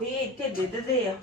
ਆਪੇ ਇੱਥੇ ਦੇ ਆ।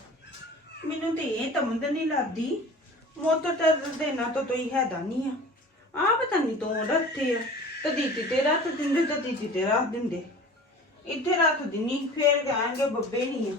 ਮੈਨੂੰ ਤੇ ਇਹ ਤਮਦ ਨਹੀਂ ਲੱਗਦੀ। ਮੋਤਰ ਤੇ ਦੇਣਾ ਤਾਂ ਤੋਈ ਹੈਦਾ ਨਹੀਂ ਆ। ਆ ਪਤਾ ਨਹੀਂ ਤੋਂ ਰੱਖੇ ਆ। ਤਦੀ ਤੇ ਰੱਖ ਦਿੰਦੇ, ਤਦੀ ਤੇ ਰੱਖ ਦਿੰਦੇ। ਇੱਥੇ ਰੱਖ ਦਿੰਨੀ ਫੇਰ ਕਹਿਣਗੇ ਬੱਬੇ ਨਹੀਂ ਆ।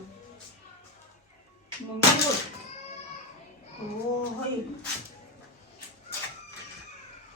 ਮੰਮੀ ਕੋ ਓ ਹਾਏ।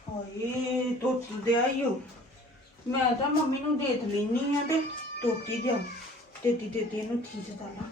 ਹਾਏ ਤੋਤ ਦੇ ਆਇਓ ਮੈਂ ਤਾਂ ਮੰਮੀ ਨੂੰ ਦੇਖ ਲੈਣੀ ਆ ਤੇ ਤੋਤੀ ਦਿਆ ਤੇਤੀ ਤੇਤੀ ਇਹਨੂੰ ਠੀਕ ਦਾ ਲਾ।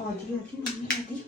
ਆ ਜੀ ਆ ਜੀ ਮੰਮੀ ਆ ਜੀ।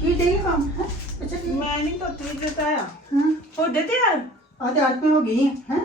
ਕੀ ਦੇ ਕੰਮ? ਹੈ? ਅੱਛਾ ਕੀ? ਮੈਂ ਨਹੀਂ ਤੋਤੀ ਦਿੱਤਾ ਆ। ਹਾਂ। ਹੋਦੇ ਤੇ ਯਾਰ ਆ ਤੇ ਤੇ ਹੋ ਗਈ ਹੈ?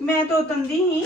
ਮੈਂ ਤੋਂ ਤੰਦੀ ਹੀ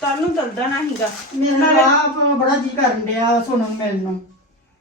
ਤੁਹਾਨੂੰ ਦਲਦਾ ਨਾ ਹੀਗਾ ਮੇਰੇ ਨਾਲ ਆਪ ਬੜਾ ਜੀ ਕਰਨ ਡਿਆ ਸੋਨੂੰ ਮਿਲਣ ਨੂੰ।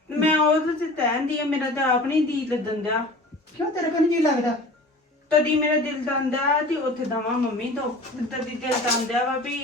ਮੈਂ ਉਹਦੇ ਤੇ ਤੈਨਦੀ ਆ ਮੇਰਾ ਤਾਂ ਆਪ ਨਹੀਂ ਦੀ ਲੱਦਣ ਦਿਆ ਕਿਉਂ ਤੇਰੇ ਕੋਲ ਨੀ ਜੀ ਲੱਗਦਾ? ਤਦੀ ਮੇਰਾ ਦਿਲ ਦੰਦਾ ਤੇ ਉੱਥੇ ਦਵਾ ਮੰਮੀ ਤੋਂ। ਤਦੀ ਦਿਲ ਦੰਦਾ ਵਾ ਵੀ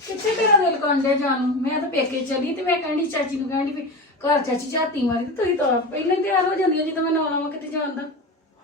ਕਿੱਥੇ ਤੇਰਾ ਦਿਲ ਕੰਡੇ ਜਾਣ ਨੂੰ? ਮੈਂ ਤਾਂ ਪੇਕੇ ਚਲੀ ਤੇ ਮੈਂ ਕਹਿੰਦੀ ਚਾਚੀ ਨੂੰ ਕਹਿੰਦੀ ਵੀ ਘਰ ਚਾਚੀ ਝਾਤੀ ਮਾਰੀ ਤੇ ਤੁਸੀਂ ਤਾਂ ਪਹਿਲਾਂ ਹੀ ਤਿਆਰ ਹੋ ਜਾਂਦੀ ਹੋ ਜਦੋਂ ਮੈਂ ਨਾਲ ਆਵਾਂ ਕਿਤੇ ਜਾਣ ਦਾ।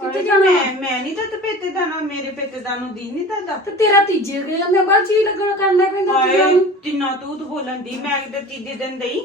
ਕਿੱਥੇ ਜਾਣਾ ਮੈਂ ਮੈਂ ਨਹੀਂ ਤਾਂ ਪੇਤੇ ਦਾ ਨਾ ਮੇਰੇ ਪੇਤੇ ਦਾ ਨੂੰ ਦੀ ਨਹੀਂ ਦੰਦਾ। ਤੇ ਤੇਰਾ ਤੀਜੇ ਗਏ ਮੈਂ ਬਾਅਦ ਜੀ ਲੱਗਣਾ ਕਰਨਾ ਪੈਂਦਾ ਤੇ ਹਾਏ ਤਿੰਨਾ ਤੂੰ ਬੋਲਣ ਦੀ ਮੈਂ ਕਿਤੇ ਤੀਜੇ ਦਿਨ ਦਈ।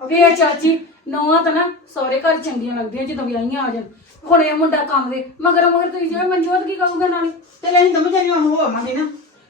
ਫੇਰ ਚਾਚੀ ਨੌਵਾਂ ਤਾਂ ਨਾ ਸਹੁਰੇ ਘਰ ਚੰਗੀਆਂ ਲੱਗਦੀਆਂ ਜਦੋਂ ਵਿਆਹੀਆਂ ਆ ਜਾਣ। ਹੁਣ ਇਹ ਮੁੰਡਾ ਕੰਮ ਦੇ ਮਗਰ ਮਗਰ ਤੁਸੀਂ ਜਿਵੇਂ ਮਨਜੋਤ ਕੀ ਕਹੂਗਾ ਨਾਲੇ? ਤੇ ਲੈ ਦਮ ਜਾਈਆਂ ਹੋਵਾਂਗੇ ਨਾ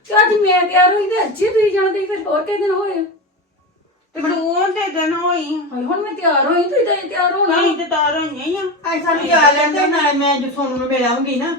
ਤੇ ਅੱਜ ਮੈਂ ਤਿਆਰ ਹੋਈ ਤੇ ਅੱਜ ਹੀ ਤੁਸੀਂ ਜਾਣਦੇ ਫਿਰ ਹੋਰ ਕਿਹ ਦਿਨ ਹੋਏ ਤੇ ਤੂੰ ਦੇ ਦਿਨ ਹੋਈ। ਹਾਏ ਹੁਣ ਮੈਂ ਤਿਆਰ ਹੋਈ ਤੁਸੀਂ ਤਾਂ ਤਿਆਰ ਹੋਣਾ। ਨਹੀਂ ਤੇ ਤਾਰ ਹੋਈਆਂ ਹੀ ਆ। ਆਈ ਸਾਨੂੰ ਜਾ ਲੈਂਦੇ ਨਾ ਮੈਂ ਜੋ ਸੋਨੂੰ ਨੂੰ ਮਿਲ ਆਉਂਗੀ ਨਾ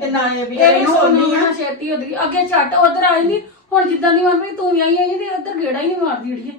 ਤੇ ਨਾਲੇ ਵੀ ਇਹ ਵੀ ਸੋਨੂੰ ਹੋਣੀ ਆ। ਨਾ ਛੇਤੀ ਹੁੰਦੀ ਅੱਗੇ ਛੱਟ ਉਧਰ ਆਈ ਨਹੀਂ ਹੁਣ ਜਿੱਦਾਂ ਦੀ ਮਰਦੀ ਤੂੰ ਵੀ ਆਈ ਆਈ ਤੇ ਉਧਰ ਗੇੜਾ ਹੀ ਨਹੀਂ ਮਾਰਦੀ ਅੜੀਏ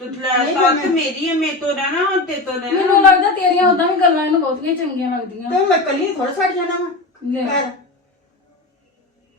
ਤੂੰ ਲੈ ਸੱਤ ਮੇਰੀ ਹੈ ਮੇ ਤੋਂ ਰਹਿਣਾ ਹੁਣ ਤੇ ਤੋਂ ਰਹਿਣਾ ਮੈਨੂੰ ਲੱਗਦਾ ਤੇਰੀਆਂ ਉਦਾਂ ਵੀ ਗੱਲਾਂ ਇਹਨੂੰ ਬਹੁਤੀਆਂ ਚੰਗੀਆਂ ਲੱਗਦੀਆਂ। ਤੇ ਮੈਂ ਕੱਲੀ ਥੋੜਾ ਛੱਡ ਜਾਣਾ ਵਾ। ਲੈ।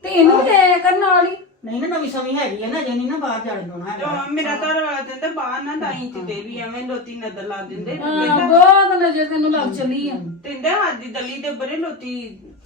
ਤੇ ਇਹਨੂੰ ਵੀ ਲੈ ਕਰਨ ਨਾਲ ਹੀ। ਨਹੀਂ ਨਾ ਨਵੀਂ ਸਮੀ ਹੈਗੀ ਹੈ ਨਾ ਜੇ ਨਹੀਂ ਨਾ ਬਾਹਰ ਜਾਣ ਦੋਣਾ ਹੈਗਾ। ਤਾਂ ਮੇਰਾ ਘਰ ਵਾਲਾ ਦਿੰਦਾ ਬਾਹਰ ਨਾ ਦਾਈ ਤੇ ਤੇ ਵੀ ਐਵੇਂ ਲੋਤੀ ਨਜ਼ਰ ਲਾ ਦਿੰਦੇ। ਹਾਂ, ਬਹੁਤ ਨਜ਼ਰ ਤੈਨੂੰ ਲੱਗ ਚੱਲੀ ਆ। ਤਿੰਦੇ ਹੱਥ ਦੀ ਦਲੀ ਤੇ ਬਰੇ ਲੋਤੀ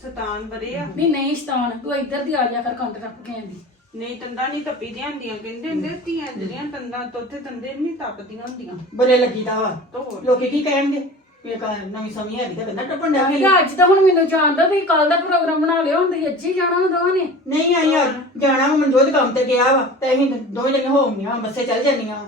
ਸਤਾਨ ਬਰੇ ਆ। ਵੀ ਨਹੀਂ ਸ਼ਤਾਨ ਤੂੰ ਇੱਧਰ ਦੀ ਆ ਜਾ ਕਰ ਕੰਧ ਟੱਪ ਕੇ ਆਂਦੀ। ਨਹੀਂ ਤੰਦਾ ਨਹੀਂ ਤੱਪੀ ਦੀਆਂ ਹੁੰਦੀਆਂ ਕਹਿੰਦੇ ਹੁੰਦੇ ਧੀਆਂ ਜਿਹੜੀਆਂ ਤੰਦਾਂ ਤੋਂ ਉੱਥੇ ਤੰਦੇ ਨਹੀਂ ਤੱਪਦੀਆਂ ਹੁੰਦੀਆਂ। ਬਰੇ ਲੱਗੀਦਾ ਵਾ। ਲੋਕੀ ਕੀ ਕਹਿਣਗੇ? ਵੀ ਇਹ ਕਾ- ਨਵੀਂ ਸਮੀ ਹੈਗੀ ਤੇ ਕਹਿੰਦਾ ਟੱਪਣ ਡਿਆ ਤੇ ਅੱਜ ਤਾਂ ਹੁਣ ਮੈਨੂੰ ਜਾਣਦਾ ਤੁਸੀਂ ਕੱਲ ਦਾ ਪ੍ਰੋਗਰਾਮ ਬਣਾ ਲਿਆ ਹੁਣ ਤੁਸੀਂ ਅੱਜ ਹੀ ਜਾਣਾ ਵਾ ਦੋਵਾਂ ਨੇ ਨਹੀਂ ਆਈ ਯਾਰ ਜਾਣਾ ਵਾ ਮਨਜੋਤ ਕੰਮ ਤੇ ਗਿਆ ਵਾ ਤੇ ਅਸੀਂ ਦੋਵੇਂ ਜਣੇ ਹੋ ਗਈਆਂ ਬੱਸੇ ਚੱਲ ਜਾਂਦੀਆਂ ਵਾਂ।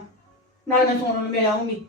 ਨਾਲ ਮੈਂ ਸੋਨੂੰ ਨੂੰ ਮਿਲ ਆਉਂਗੀ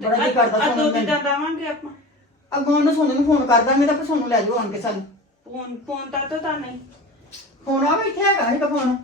ਬੜਾ ਜੀ ਕਰਦਾ ਆ ਸੋਨੂੰ ਦੋ ਨੂੰ ਦਿਨ ਦਵਾਂਗੇ ਆਪਾਂ। ਅੱਗੋਂ ਉਹਨੂੰ ਸੋਨੂੰ ਨੂੰ ਫੋਨ ਕਰ ਦਾਂਗੇ ਤਾਂ ਫਿਰ ਸੋਨੂੰ ਲੈ ਜਾਓ ਆਣ ਕੇ ਸਾਨੂੰ। ਫੋਨ ਫੋਨ ਤਾਂ ਤਾਂ ਤਾਂ ਨਹੀਂ। ਫੋਨ ਆ ਵੀ ਇੱਥੇ ਹੈਗਾ ਹੈਗਾ ਫੋਨ।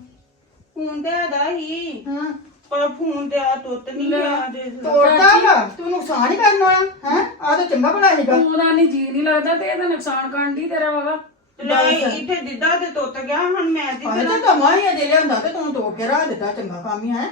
ਫੋਨ ਤੇ ਆਦਾ ਹੀ ਹਾਂ। ਪਰ ਫੋਨ ਤੇ ਆ ਤੁੱਤ ਨਹੀਂ ਗਿਆ ਦੇਖ ਲਾ। ਤੋੜਦਾ ਵਾ ਤੂੰ ਨੁਕਸਾਨ ਹੀ ਕਰਨਾ ਹੈ? ਆ ਤਾਂ ਚੰਗਾ ਭਲਾ ਹੈਗਾ ਤੂੰ ਦਾ ਨਹੀਂ ਜੀ ਨਹੀਂ ਲੱਗਦਾ ਤੇ ਇਹਦਾ ਨੁਕਸਾਨ ਕਰਨ ਦੀ ਤੇਰਾ ਬਾਬਾ ਲੈ ਇੱਥੇ ਦਿੱਦਾ ਤੇ ਤੁੱਤ ਗਿਆ ਹੁਣ ਮੈਂ ਆਹ ਦਿੱਤੇ ਤਾਂ ਦਮਾ ਹੀ ਅਜੇ ਲਿਆਂਦਾ ਤੇ ਤੂੰ ਤੋੜ ਕੇ ਰੱਖ ਦਿੱਤਾ ਚੰਗਾ ਕੰਮ ਹੀ ਹੈ?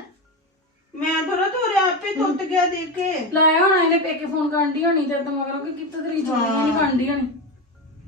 ਮੈਂ ਥੋੜਾ ਤੋਰਿਆ ਆਪੇ ਤੁੱਤ ਗਿਆ ਦੇਖ ਕੇ। ਲਾਇਆ ਹੋਣਾ ਇਹਨੇ ਪੇਕੇ ਫੋਨ ਕਰਨ ਦੀ ਹੋਣੀ ਤੇ ਤਾਂ ਮਗਰੋਂ ਕਿ ਕਿਤੇ ਤੇਰੀ ਜੋੜੀ ਨਹੀਂ ਕਰਨ ਦੀ ਹੋਣੀ।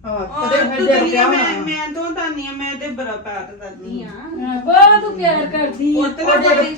ਹਾਂ ਕਦੇ ਤੂੰ ਫਿਰ ਦੇ ਕਰੀਏ ਪਿਆ ਮੈਂ ਹੋਣਾ। ਮੈਂ ਤੋਂ ਤਾਨੀ ਆ ਮੈਂ ਤੇ ਬੜਾ ਪਿਆਰ ਕਰਦੀ ਆ। ਹਾਂ, ਬਹੁਤ ਤੂੰ ਪਿਆਰ ਕਰਦੀ ਉਹ ਤੇ ਬੜੀ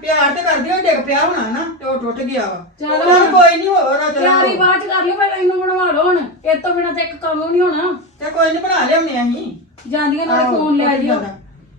ਪਿਆਰ ਤੇ ਕਰਦੀ ਉਹ ਡਿੱਗ ਪਿਆ ਹੋਣਾ ਨਾ ਤੇ ਉਹ ਟੁੱਟ ਗਿਆ ਵਾ। ਚਲੋ। ਚੱਲ ਕੋਈ ਨਹੀਂ ਹੋਰ ਚਲਾ। ਤਿਆਰੀ ਬਾਅਦ ਚ ਕਰ ਲਈ ਪਹਿਲਾਂ ਇਹਨੂੰ ਬਣਵਾ ਲਓ ਹੁਣ। ਇਹ ਤੋਂ ਬਿਨਾ ਤੇ ਇੱਕ ਕੰਮ ਨਹੀਂ ਹੋਣਾ। ਤੇ ਕੋਈ ਨਹੀਂ ਬਣਾ ਲਿਆਉਂਦੇ ਅਸੀਂ। ਜਾਂਦੀਆਂ ਨਾਲੇ ਫੋਨ ਲੈ ਜਿਓ। ਜਾਂਦੇ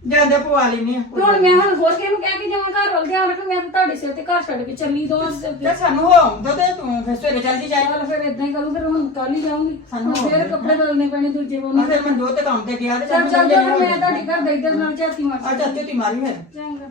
ਪਵਾ ਲੈਨੇ ਆ ਤੇ ਹੁਣ ਮੈਂ ਹੁਣ ਹੋਰ ਕਿਹਨੂੰ ਕਹਿ ਕੇ ਜਾਵਾਂ? ਘਰ ਵੱਲ ਧਿਆਨ ਰੱਖ ਮੈਂ ਤਾਂ ਤੁਹਾਡੇ ਸਿਰ ਤੇ ਘਰ ਛੱਡ ਕੇ ਚੱਲੀ ਦੋ ਤੇ ਸਾਨੂੰ ਹੋ ਆਉਂਦਾ ਤੇ ਤੂੰ ਫਿਰ ਸਵੇਰੇ ਚੱਲਦੀ ਜਾਏ। ਚੱਲ ਫਿਰ ਇਦਾਂ ਹੀ ਕਰੂੰ ਫਿਰ ਹੁਣ ਕੱਲ ਹੀ ਜਾਊਂਗੀ। ਸਾਨੂੰ ਹੁਣ ਫਿਰ ਕੱਪੜੇ ਬਦਲਨੇ ਪੈਣੇ ਦੂਜੇ ਬੰਨੇ ਫਿਰ ਮੈਂ ਦੋ ਤੇ ਕੰਮ ਤੇ ਗਿਆ ਤੇ ਚੱਲ ਚੱਲ ਚੱਲ ਮੈਂ ਤੁਹਾਡੇ ਘਰ ਦੇ ਇੱਧਰ ਨਾਲ ਝਾਤੀ ਮਾਰ ਆ ਚਾਚੇ ਤੀ ਮਾਰੀ ਚੰਗਾ।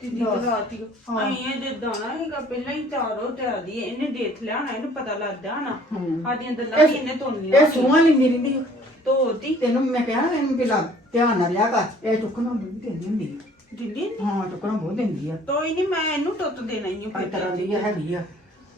ਦੀਦੀ ਬਰਾਤੀ ਆਈ ਇਹ ਜਿੱਦਾਂ ਨਾ ਹੈਗਾ ਪਹਿਲਾਂ ਹੀ ਚਾਰੋ ਤੇ ਆਦੀ ਇਹਨੇ ਦੇਖ ਲਿਆ ਹੋਣਾ ਇਹਨੂੰ ਪਤਾ ਲੱਗਦਾ ਹੋਣਾ। ਆਦੀਆਂ ਗੱਲਾਂ ਵੀ ਇਹਨੇ ਤੋਲੀਆਂ ਇਹ ਸੂਹਾਂ। ਤੋਤੀ ਤੈਨੂੰ ਮੈਂ ਕਿਹਾ ਇਹਨੂੰ ਧਿਆਨ ਨਾਲ ਲਿਆ ਕਰ। ਇਹ ਚੁੱਕਣਾ ਬਹੁਤ ਦਿੰਦੀ ਹੁੰਦੀ ਆ। ਦਿੱਲੀ ਹਾਂ ਚੁੱਕਣਾ ਬਹੁਤ ਦਿੰਦੀ ਆ। ਤੋਈ ਨਹੀਂ ਮੈਂ ਇਹਨੂੰ ਤੁੱਤ ਦੇਣਾ ਹੀ ਆ ਇਸ ਤਰ੍ਹਾਂ ਦੀ ਆ। ਹੈਗੀ ਆ।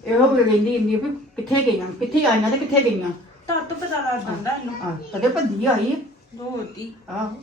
ਇਹੋ ਵੀ ਰਹਿੰਦੀ ਹੁੰਦੀ ਆ ਵੀ ਕਿੱਥੇ ਗਈਆਂ ਕਿੱਥੇ ਆਈਆਂ ਤੇ ਕਿੱਥੇ ਗਈਆਂ। ਤੱਤ ਪਤਾ ਲੱਗ ਜਾਂਦਾ ਇਹਨੂੰ। ਆ ਕਦੇ ਭੱਜੀ ਆਈ ਦੋਤੀ ਆਹੋ।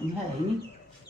ਇਹ ਹੈ ਹੀ ਨਹੀਂ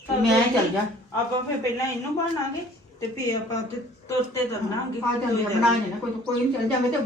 ਤੇ ਮੈਂ ਚੱਲ ਜਾ। ਆਪਾਂ ਫਿਰ ਪਹਿਲਾਂ ਇਹਨੂੰ ਬਣਾਂਗੇ ਤੇ ਫਿਰ ਆਪਾਂ ਤੇ ਤੁਰਤੇ ਤਰਨਾਂਗੇ। ਆ ਜਾਂਦੇ ਬਣਾ ਲੈਣਾ। ਕੋਈ ਕੋਈ ਨਹੀਂ ਚੱਲ ਜਾਵੇ ਤੇ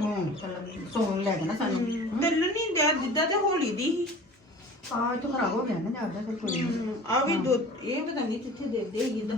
ਸੋਨ ਲੈ ਜਾਣਾ ਸਾਨੂੰ। ਦਿਲ ਨਹੀਂ ਦਿਆ ਜਿੱਦਾਂ ਤੇ ਹੋਲੀ ਦੀ ਸੀ। ਆ ਤੇ ਖਰਾਬ ਹੋ ਗਿਆ ਨਾ ਜਾਂਦਾ ਫਿਰ ਕੋਈ ਨੀ। ਆ ਵੀ ਦੋ ਇਹ ਪਤਾ ਨਹੀਂ ਕਿੱਥੇ ਦੇ ਦੇਗੀ ਦਾ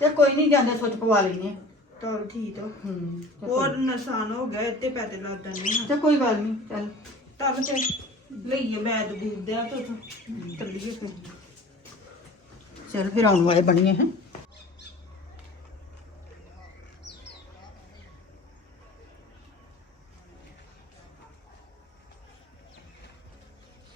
ਤੇ ਕੋਈ ਨਹੀਂ ਜਾਂਦੇ ਸੋਚ ਪਵਾ ਲੈਨੇ ਚਲ ਠੀਕ ਆ। ਹੂੰ ਹੋਰ ਨੁਕਸਾਨ ਹੋ ਗਿਆ ਇੱਥੇ ਪੈਸੇ ਤੇ ਕੋਈ ਗੱਲ ਨਹੀਂ ਚੱਲ। ਤਲ ਚ ਲਈਏ ਬੈਦ ਬੂਦ ਆ ਤੋ ਚੱਲੀਏ ਫਿਰ। ਚੱਲ ਫਿਰ ਆਉਣ ਵਾਲੇ ਬਣੀਏ ਹੈ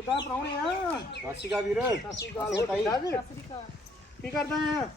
ਅਕਾਲ ਪ੍ਰਾਹੁਣੇ ਆ ਸਤਿ ਸ਼੍ਰੀ ਅਕਾਲ ਵੀਰ। ਸਤਿ ਸ਼੍ਰੀ ਅਕਾਲ ਹੋਰ ਠੀਕ ਠਾਕ ਕੀ ਕਰਦਾ ਆ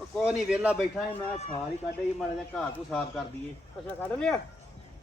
ਉਹ ਕੋਈ ਨਹੀਂ ਵਿਹਲਾ ਬੈਠਾ ਸੀ ਮੈਂ ਸਾਰ ਹੀ ਕੱਢ ਹੀ ਮਾੜਾ ਜਿਹਾ ਘਾਹ ਕੋ ਸਾਫ਼ ਕਰ ਦਈਏ। ਅੱਛਾ ਕੱਢ ਲਿਆ?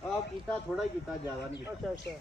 ਆਹ ਕੀਤਾ ਥੋੜਾ ਹੀ ਕੀਤਾ ਜ਼ਿਆਦਾ ਨਹੀਂ ਕੀਤਾ। ਅੱਛਾ ਅੱਛਾ।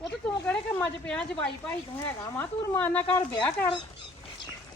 ਉਹ ਤਾਂ ਤੂੰ ਕਿਹੜੇ ਕੰਮਾਂ 'ਚ ਪਿਆ? ਜਵਾਈ ਭਾਈ ਤੂੰ ਹੈਗਾ ਵਾ ਤੂੰ ਰਮਾਨ ਨਾਲ ਘਰ ਵਿਆਹ ਕਰ।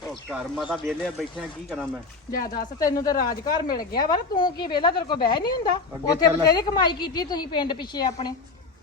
ਉਹ ਘਰ ਮਾ ਤਾਂ ਵਿਹਲੇ ਬੈਠੇ ਆ, ਕੀ ਕਰਾਂ ਮੈਂ? ਜਾ ਦੱਸ ਤੈਨੂੰ ਤਾਂ ਰਾਜਘਰ ਮਿਲ ਗਿਆ ਵਾ ਤੂੰ ਕੀ ਵੇਲਾ ਤੇਰੇ ਕੋਲ ਬਹਿ ਨਹੀਂ ਹੁੰਦਾ? ਅੱਗੇ ਉੱਥੇ। ਬਥੇਰੀ ਕਮਾਈ ਕੀਤੀ ਤੁਸੀਂ ਪਿੰਡ ਪਿੱਛੇ ਆਪਣੇ।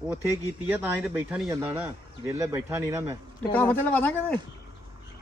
ਉੱਥੇ ਕੀਤੀ ਆ ਤਾਂ ਹੀ ਤੇ ਬੈਠਾ ਨਹੀਂ ਜਾਂਦਾ ਨਾ। ਵਿਹਲੇ ਬੈਠਾ ਨਹੀਂ ਨਾ ਮੈਂ। ਤੇ ਕੰਮ ਤੇ ਲਵਾ ਦਾਂ ਕਦੇ ਉਹ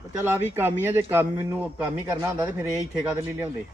ਚੱਲ ਆ ਵੀ ਕੰਮ ਹੀ ਆ ਜੇ ਕੰਮ ਮੈਨੂੰ ਕੰਮ ਹੀ ਕਰਨਾ ਹੁੰਦਾ ਤੇ ਫਿਰ ਇਹ ਇੱਥੇ ਕਾਹਦੇ ਲਈ ਲਿਆਉਂਦੇ?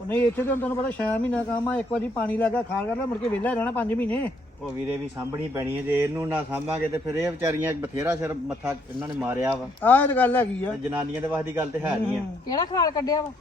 ਉਹ ਨਹੀਂ ਇੱਥੇ ਤਾਂ ਤੁਹਾਨੂੰ ਪਤਾ 6 ਮਹੀਨਾ ਕੰਮ ਆ ਇੱਕ ਵਾਰੀ ਪਾਣੀ ਲੱਗਾ ਖਾਲ ਕਰ ਲਿਆ ਮੁੜ ਕੇ ਵਿਹਲਾ ਹੀ ਰਹਿਣਾ 5 ਮਹੀਨੇ। ਉਹ ਵੀਰੇ ਵੀ ਸਾਂਭਣੀ ਪੈਣੀ ਹੈ ਜੇ ਇਹਨੂੰ ਨਾ ਸਾਂਭਾਂਗੇ ਤੇ ਫਿਰ ਇਹ ਵਿਚਾਰੀਆਂ ਬਥੇਰਾ ਸਿਰ ਮੱਥਾ ਇਹਨਾਂ ਨੇ ਮਾਰਿਆ ਵਾ। ਆਹ ਤੇ ਗੱਲ ਹੈਗੀ ਆ। ਤੇ ਜਨਾਨੀਆਂ ਦੇ ਵਾਸਤੇ ਦੀ ਗੱਲ ਤੇ ਹੈ ਨਹੀਂ ਆ। ਕਿਹੜਾ ਖਾਲ ਕੱਢਿਆ ਵਾ?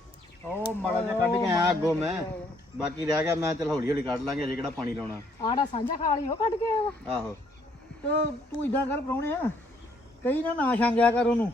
ਉਹ ਮਾੜਾ ਜਿਹਾ ਕੱਢ ਕੇ ਆਇਆ ਅੱਗੋਂ ਮੈਂ। ਬਾਕੀ ਰਹਿ ਗਿਆ ਮੈਂ ਚੱਲ ਹੌਲੀ ਹੌਲੀ ਕੱਢ ਲਾਂਗੇ ਅਜੇ ਕਿਹੜਾ ਪਾਣੀ ਲਾਉਣਾ। ਆੜਾ ਸਾਂਝਾ ਖਾਲ ਹੀ ਉਹ ਕੱਢ ਕੇ ਆਇਆ ਵਾ। ਆਹੋ। ਤੇ ਤੂੰ ਇਦਾਂ ਕਰ ਪ੍ਰਾਹੁਣੇ ਆ ਕਈ ਨਾ ਨਾ ਛਾਂਗਿਆ ਕਰ ਉਹਨੂੰ।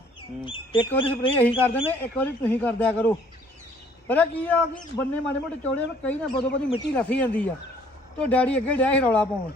ਇੱਕ ਵਾਰੀ ਸਪਰੇਅ ਅਸੀਂ ਕਰ ਦਿੰਦੇ, ਇੱਕ ਵਾਰੀ ਤੁਸੀਂ ਕਰ ਦਿਆ ਕਰੋ। ਪਤਾ ਕੀ ਆ ਕਿ ਬੰਨੇ ਮਾੜੇ ਮੋਟੇ ਚੌੜੇ ਨੇ ਕਈ ਨਾ ਬਦੋ ਬਦੀ ਮਿੱਟੀ ਲੱਥੀ ਜਾਂਦੀ ਆ। ਤੇ ਡੈਡੀ ਅੱਗੇ ਡਿਆ ਸੀ ਰੌਲਾ ਪਾਉਣ।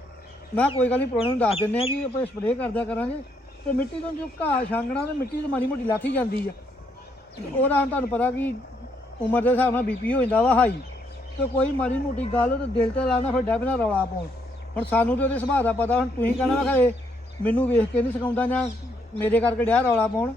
ਮੈਂ ਕੋਈ ਗੱਲ ਨਹੀਂ ਪ੍ਰੋਬਲਮ ਨੂੰ ਦੱਸ ਦਿੰਨੇ ਆ ਕਿ ਆਪਾਂ ਸਪਰੇਅ ਕਰ ਦਿਆ ਕਰਾਂਗੇ। ਤੇ ਮਿੱਟੀ ਤੋਂ ਜੋ ਘਾਹ ਛਾਂਗਣਾ, ਤੇ ਮਿੱਟੀ ਤੇ ਮਾੜੀ ਮੋਟੀ ਲੱਥੀ ਜਾਂਦੀ ਆ। ਉਹਦਾ ਹੁਣ ਤੁਹਾਨੂੰ ਪਤਾ ਕਿ ਉਮਰ ਦੇ ਹਿਸਾਬ ਨਾਲ ਬੀਪੀ ਹੋ ਜਾਂਦਾ ਵਾ ਹਾਈ। ਤੇ ਕੋਈ ਮਾੜੀ ਮੋਟੀ ਗੱਲ ਤੇ ਦਿਲ ਤੇ ਲਾਣਾ ਫਿਰ ਡੈਬ ਨਾਲ ਰੌਲਾ ਪਾਉਣ। ਹੁਣ ਸਾਨੂੰ ਤੇ ਉਹਦੇ ਸੁਭਾਅ ਦਾ ਪਤਾ, ਹੁਣ ਤੁਸੀਂ ਕਹਿਣਾ ਵਾ ਖਰੇ ਮੈਨੂੰ ਵੇਖ ਕੇ ਨਹੀਂ ਸਿਖਾਉਂਦਾ ਜਾਂ ਮੇਰੇ ਕਰਕੇ ਡਿਆ ਰੌਲਾ ਪਾਉਣ।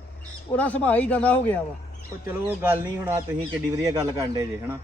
ਉਹਦਾ ਸੁਭਾਅ ਹੀ ਜਾਂਦਾ ਹੋ ਗਿਆ ਵਾ। ਉਹ ਚਲੋ ਉਹ ਗੱਲ ਨਹੀਂ ਹੁਣ ਆ ਤੁਸੀਂ ਕਿੱਡੀ ਵਧੀਆ ਗੱਲ ਕਰਨ ਦੇ ਜੇ ਹਨਾ?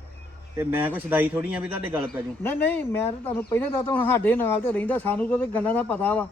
ਤੇ ਮੈਂ ਕੋਈ ਸਦਾਈ ਥੋੜੀ ਆ ਵੀ ਤੁਹਾਡੇ ਗੱਲ ਪੈ ਜੂ ਨਹੀਂ ਨਹੀਂ ਮੈਂ ਤਾਂ ਤੁਹਾਨੂੰ ਪਹਿਲਾਂ ਦੱਸਤਾ ਹੁਣ ਸਾਡੇ ਨਾਲ ਤੇ ਰਹਿੰਦਾ ਸਾਨੂੰ ਤਾਂ ਉਹਦੇ ਗੱਲਾਂ ਦਾ ਪਤਾ ਵਾ।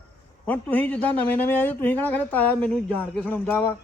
ਹੁਣ ਤੁਸੀਂ ਜਿੱਦਾਂ ਨਵੇਂ ਨਵੇਂ ਆਏ ਹੋ, ਤੁਸੀਂ ਕਹਣਾ ਖਰੇ ਤਾਇਆ ਮੈਨੂੰ ਜਾਣ ਕੇ ਸੁਣਾਉਂਦਾ ਵਾ।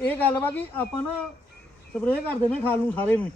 ਇਹ ਗੱਲ ਵਾ ਕਿ ਆਪਾਂ ਨਾ ਸਪਰੇਅ ਕਰ ਦਿੰਦੇ ਖਾਲ ਨੂੰ ਸਾਰੇ ਨੂੰ ਹੀ।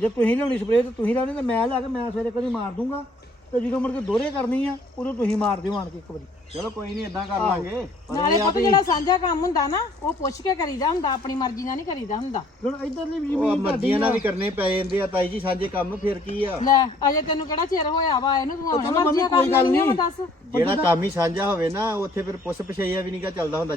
ਜੇ ਤੁਸੀਂ ਲਿਆਉਣੀ ਸਪਰੇਅ ਤੇ ਤੁਸੀਂ ਲਾਉਣੀ ਤੇ ਮੈਂ ਲਿਆ ਕੇ ਮੈਂ ਸਵੇਰੇ ਕਦੀ ਮਾਰ ਦੂੰਗਾ। ਤੇ ਜਦੋਂ ਮੁੜ ਕੇ ਦੋਹਰੇ ਕਰਨੀ ਆ ਉਦੋਂ ਤੁਸੀਂ ਮਾਰ ਦਿਓ ਆਣ ਕੇ ਇੱਕ ਵਾਰੀ। ਚਲੋ ਕੋਈ ਨਹੀਂ ਇਦਾਂ ਕਰ ਲਾਂਗੇ। ਪਰ ਨਾਲੇ ਇਹ ਆ ਪੁੱਤ ਵੀ ਜਿਹੜਾ ਸਾਂਝਾ ਕੰਮ ਹੁੰਦਾ ਨਾ ਉਹ ਪੁੱਛ ਕੇ ਕਰੀਦਾ ਹੁੰਦਾ ਆਪਣੀ ਮਰਜ਼ੀ ਨਾਲ ਨਹੀਂ ਕਰੀਦਾ ਹੁੰਦਾ। ਹੁਣ ਇਧਰਲੀ ਵੀ ਉਹ ਜ਼ਮੀਨ ਮਰਜ਼ੀਆਂ ਨਾਲ ਵੀ ਕਰਨੇ ਪੈ ਜਾਂਦੇ ਆ ਤਾਈ ਜੀ ਸਾਂਝੇ ਕੰਮ ਫਿਰ ਕੀ ਆ? ਲੈ ਅਜੇ ਤੈਨੂੰ ਕਿਹੜਾ ਚਿਰ ਹੋਇਆ ਵਾ ਇਹਨੂੰ ਤੂੰ ਚਲੋ ਮੰਮੀ ਮਰਜ਼ੀ ਕੋਈ ਗੱਲ ਆ ਨਹੀਂ। ਦੱਸ। ਜਿਹੜਾ ਕੰਮ ਹੀ ਸਾਂਝਾ ਹੋਵੇ ਨਾ ਉੱਥੇ ਫਿਰ ਪੁੱਛ ਪਛਈਆ ਵੀ ਨਹੀਂਗਾ ਚੱਲਦਾ ਹੁੰਦਾ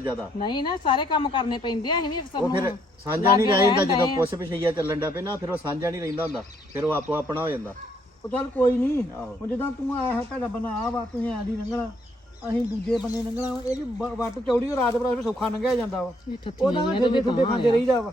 ਜ਼ਿਆਦਾ। ਨਹੀਂ ਨਾ ਸਾਰੇ ਕੰਮ ਕਰਨੇ ਪੈਂਦੇ ਆ ਅਸੀਂ ਵੀ ਅਕਸਰ ਉਹ ਨੂੰ ਫਿਰ ਸਾਂਝਾ ਨਹੀਂ ਰਹਿ ਜਾਂਦਾ ਜਦੋਂ ਪੁੱਛ ਪਛਈਆ ਚੱਲਣ ਦਾ ਪਏ ਨਾ ਫਿਰ ਉਹ ਸਾਂਝਾ ਨਹੀਂ ਰਹਿੰਦਾ ਹੁੰਦਾ ਫਿਰ ਉਹ ਆਪੋ ਆਪਣਾ ਹੋ ਜਾਂਦਾ। ਉਹ ਚੱਲ ਕੋਈ ਨਹੀਂ ਆਹੋ। ਹੁਣ ਜਦੋਂ ਤੂੰ ਆਇਆ ਹੈ ਤੁਹਾਡਾ ਬਣਾ ਵਾ ਤੁਸੀਂ ਆਦੀ ਲੰਘਣਾ ਅਸੀਂ ਦੂਜੇ ਬੰਨੇ ਲੰਘਣਾ ਵਾ। ਇਹ ਵੀ ਬ- ਵੱਟ ਚੌੜੀ ਰਾਤ ਬਰਾਤ ਸੌਖਾ ਲੰਘਿਆ ਜਾਂਦਾ ਵਾ। ਉਹਦਾ ਨਾਲ ਠੇਡੇ ਠੁੱਡੇ ਖਾਂਦੇ ਰਹੀਦਾ ਵਾ।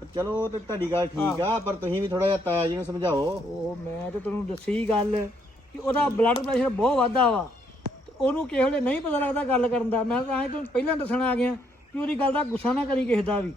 ਪਰ ਚਲੋ ਉਹ ਤੇ ਤੁਹਾਡੀ ਗੱਲ ਠੀਕ ਆ ਪਰ ਤੁਸੀਂ ਵੀ ਥੋੜਾ ਜਿਹਾ ਤਾਇਆ ਜੀ ਨੂੰ ਸਮਝਾਓ। ਉਹ ਮੈਂ ਤੇ ਤੈਨੂੰ ਦੱਸੀ ਗੱਲ ਕਿ ਉਹਦਾ ਬਲੱਡ ਪ੍ਰੈਸ਼ਰ ਬਹੁਤ ਵੱਧਾ ਵਾ। ਤੇ ਉਹਨੂੰ ਕਿਸੇ ਵੇਲੇ ਨਹੀਂ ਪਤਾ ਲੱਗਦਾ ਗੱਲ ਕਰਨ ਦਾ। ਮੈਂ ਤਾਂ ਐਂ ਤੈਨੂੰ ਪਹਿਲਾਂ ਦੱਸਣ ਆ ਗਿਆ ਕਿ ਉਹਦੀ ਗੱਲ ਦਾ ਗੁੱਸਾ ਨਾ ਕਰੀ ਕਿਸੇ ਦਾ ਵੀ।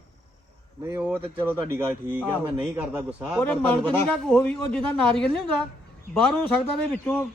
ਨਹੀਂ ਉਹ ਤੇ ਚਲੋ ਤੁਹਾਡੀ ਗੱਲ ਠੀਕ ਆ ਮੈਂ ਨਹੀਂ ਕਰਦਾ ਗੁੱਸਾ ਉਹਦੇ ਪਰ ਮਨ ਤੁਹਾਨੂੰ ਚ ਪਤਾ ਨਹੀਂਗਾ ਉਹ ਵੀ ਉਹ ਜਿੱਦਾਂ ਨਾਰੀਅਲ ਨਹੀਂ ਹੁੰਦਾ ਬਾਹਰੋਂ ਸਕਦਾ ਦੇ ਵਿੱਚੋਂ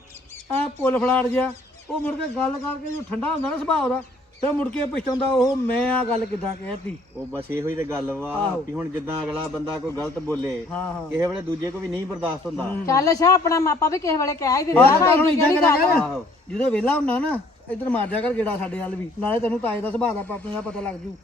ਐ ਪੁੱਲ ਫਲਾੜ ਗਿਆ ਉਹ ਮੁੜ ਕੇ ਗੱਲ ਕਰਕੇ ਜੋ ਠੰਡਾ ਹੁੰਦਾ ਨਾ ਸੁਭਾਅ ਦਾ ਤੇ ਮੁੜ ਕੇ ਪਛਤਾਉਂਦਾ ਉਹ ਮੈਂ ਆ ਗੱਲ ਕਿਦਾਂ ਕਹਿਤੀ। ਉਹ ਬਸ ਇਹੋ ਹੀ ਤੇ ਗੱਲ ਵਾ ਵੀ ਹੁਣ ਜਿੱਦਾਂ ਅਗਲਾ ਬੰਦਾ ਕੋਈ ਗਲਤ ਬੋਲੇ ਹਾਂ ਹਾਂ। ਕਿਸੇ ਵੇਲੇ ਦੂਜੇ ਕੋ ਵੀ ਨਹੀਂ ਬਰਦਾਸ਼ਤ ਹੁੰਦਾ। ਚੱਲ ਅੱਛਾ ਆਪਣਾ ਮਾਪਾ ਵੀ ਕਿਸੇ ਵੇਲੇ ਕਹਿ ਹੀ ਦਿੰਦਾ ਬਾਹਰ ਵਾ ਤਾਂ ਹੁਣ ਇੰਨੀ ਇਦਾਂ ਕਿਹੜੀ ਕਰਿਆ ਗੱਲ ਆ। ਕਰ ਆਹੋ। ਜਦੋਂ ਵਿਹਲਾ ਹੁੰਦਾ ਨਾ ਇੱਧਰ ਮਾਰ ਜਾ ਕਰ ਗੇੜਾ ਸਾਡੇ ਵੱਲ ਵੀ ਨਾਲੇ ਤੈਨੂੰ ਤਾਏ ਦਾ ਸੁਭਾਅ ਦਾ ਆਪਣੇ ਦਾ ਪਤਾ ਲੱਗ ਜੂ।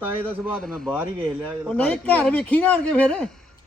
ਤਾਏ ਦਾ ਸੁਭਾਅ ਤੇ ਮੈਂ ਬਾਹਰ ਹੀ ਵੇਖ ਲਿਆ ਉਹ ਜਦੋਂ ਨਹੀਂ ਘਰ ਵੇਖੀ ਨਾ ਆਣ ਕੇ ਫਿਰ।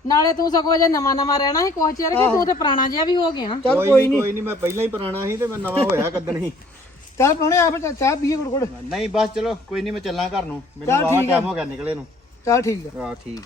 ਨਾਲੇ ਤੂੰ ਸਗੋਂ ਜੇ ਨਵਾਂ ਨਵਾਂ ਰਹਿਣਾ ਸੀ ਕੁਛ ਚਿਰ ਕਿ ਤੂੰ ਤੇ ਪੁਰਾਣਾ ਜਿਹਾ ਵੀ ਹੋ ਗਿਆ। ਚੱਲ ਕੋਈ ਨਹੀਂ ਕੋਈ ਨਹੀਂ ਮੈਂ ਪਹਿਲਾਂ ਹੀ ਪੁਰਾਣਾ ਸੀ ਤੇ ਮੈਂ ਨਵਾਂ ਹੋਇਆ ਕਦਣ ਹੀ। ਚੱਲ ਪਾਉਣੇ ਆਪ ਚਾਹ ਪੀਏ ਗੁੜ ਗੁੜ। ਨਹੀਂ ਬਸ ਚਲੋ ਕੋਈ ਨਹੀਂ ਮੈਂ ਚੱਲਾਂ ਘਰ ਨੂੰ। ਮੈਨੂੰ ਚੱਲ ਬਾਹਰ ਠੀਕ ਆ। ਟਾਈਮ ਹੋ ਗਿਆ ਨਿਕਲੇ ਨੂੰ। ਚੱਲ ਠੀਕ ਆ। ਆ ਠੀਕ।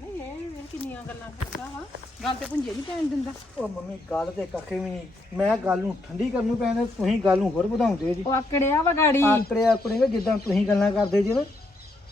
ਨਹੀਂ ਇਹ ਕਿੰਨੀਆਂ ਗੱਲਾਂ ਕਰਦਾ ਵਾ। ਗੱਲ ਤੇ ਪੁੰਜੇ ਨਹੀਂ ਪੈਣ ਦਿੰਦਾ। ਉਹ ਮੰਮੀ ਗੱਲ ਤੇ ਕੱਖੇ ਵੀ ਨਹੀਂ ਮੈਂ ਗੱਲ ਨੂੰ ਠੰਡੀ ਕਰਨ ਨੂੰ ਪੈਂਦਾ ਤੁਸੀਂ ਗੱਲ ਨੂੰ ਹੋਰ ਵਧਾਉਂਦੇ ਜੀ। ਉਹ ਆਕੜਿਆ ਵਾ ਗਾੜੀ। ਆਕੜੇ ਆਕੜੇ ਜਿੱਦਾਂ ਤੁਸੀਂ ਗੱਲਾਂ ਕਰਦੇ ਜੀ ਨਾ।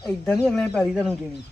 ਇਦਾਂ ਨਹੀਂ ਅਗਲੇ ਪੈਰੀ ਤੁਹਾਨੂੰ ਦੇਣੀ।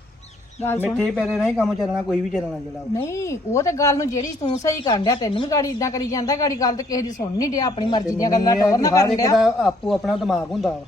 ਗੱਲ ਸੁਣ। ਮਿੱਠੇ ਪੈਰੇ ਨਾਲ ਹੀ ਕੰਮ ਚੱਲਣਾ ਕੋਈ ਵੀ ਚੱਲਣਾ ਜਿਹੜਾ। ਨਹੀਂ ਉਹ ਤੇ ਗੱਲ ਨੂੰ ਜਿਹੜੀ ਤੂੰ ਸਹੀ ਕਰਨ ਡਿਆ ਤੈਨੂੰ ਵੀ ਗਾੜੀ ਇਦਾਂ ਕਰੀ ਜਾਂਦਾ ਗਾੜੀ ਗੱਲ ਤੇ ਕਿਸੇ ਦੀ ਸੁਣ ਨਹੀਂ ਡਿਆ ਆਪਣੀ ਮਰਜ਼ੀ ਦੀਆਂ ਗੱਲਾਂ ਟੋਰ ਨਾ ਕਰਨ ਡਿਆ। ਦਾ ਆਪੋ ਆਪਣਾ ਦਿਮਾਗ ਹੁੰਦਾ ਵਾ।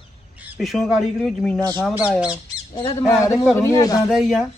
ਪਿੱਛੋਂ ਗਾੜੀ ਕਿਹੜੀ ਜ਼ਮੀਨਾਂ ਸਾਂਭਦਾ ਆ। ਇਹਦਾ ਦਿਮਾਗ ਤੇ ਘਰੋਂ ਵੀ ਇਦਾਂ ਦਾ ਹੀ ਆ।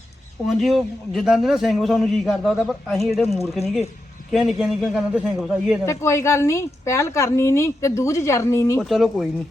ਉਂਝ ਉਹ ਜਿੱਦਾਂ ਦੇ ਨਾ ਸਿੰਘ ਵਸਾਉਣ ਨੂੰ ਜੀ ਕਰਦਾ ਉਹਦਾ ਪਰ ਅਸੀਂ ਜਿਹੜੇ ਮੂਰਖ ਨਹੀਂਗੇ ਕਿ ਨਿੱਕੀਆਂ ਨਿੱਕੀਆਂ ਗੱਲਾਂ ਤੇ ਸਿੰਘ ਵਸਾਈਏ ਤੇ ਕੋਈ ਗੱਲ ਨਹੀਂ ਪਹਿਲ ਕਰਨੀ ਨਹੀਂ ਤੇ ਦੂਜ ਜਰਨੀ ਨਹੀਂ ਉਹ ਚਲੋ ਕੋਈ ਨਹੀਂ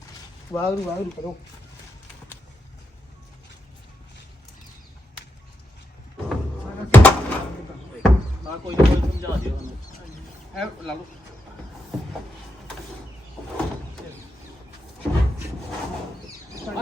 ਵਾਹਿਗੁਰੂ ਵਾਹਿਗੁਰੂ ਕਰੋ।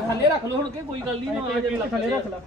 ਥੱਲੇ ਰੱਖ ਲਓ ਹੁਣ ਕਿ ਕੋਈ ਗੱਲ ਨਹੀਂ ਨਾ ਆ ਜੇ ਥੱਲੇ ਰੱਖ ਲਾ।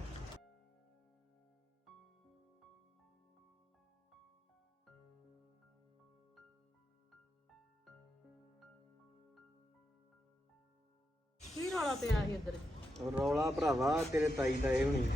ਰੌਲਾ ਭਰਾਵਾ ਤੇਰੇ ਤਾਈ ਦਾ ਇਹ ਹੋਣੀ।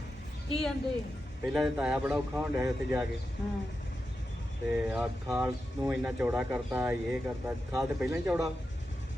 ਕੀ ਆਂਦੇ ਪਹਿਲਾਂ ਤੇ ਤਾਇਆ ਬੜਾ ਔਖਾ ਹੁੰਦਾ ਉੱਥੇ ਜਾ ਕੇ। ਹਾਂ। ਤੇ ਤੇ ਆ ਖਾਲ ਨੂੰ ਇੰਨਾ ਚੌੜਾ ਕਰਤਾ ਇਹ ਕਰਤਾ ਖਾਲ ਤੇ ਪਹਿਲਾਂ ਹੀ ਚੌੜਾ।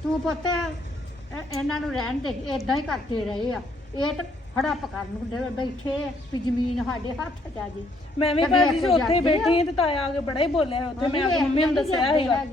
ਤੂੰ ਪੁੱਤ ਇਹ- ਇਹਨਾਂ ਨੂੰ ਰਹਿਣ ਦੇ ਇਦਾਂ ਹੀ ਕਰਦੇ ਰਹੇ ਆ। ਇਹ ਤਾਂ ਹੜੱਪ ਕਰਨ ਨੂੰ ਡੇ- ਬੈਠੇ ਆ ਵੀ ਜ਼ਮੀਨ ਸਾਡੇ ਹੱਥ ਚ ਆ ਜੀ। ਮੈਂ ਵੀ ਕਦੇ ਭਾਜੀ ਜੀ ਉੱਥੇ ਜਾਂਦੇ ਬੈਠੀ ਤੇ ਤਾਇਆ ਆ ਕੇ ਬੜਾ ਹੀ ਬੋਲਿਆ ਉੱਥੇ ਮੈਂ ਆ ਕੇ ਮੰਮੀ ਨੂੰ ਦੱਸਿਆ ਹੈਗਾ।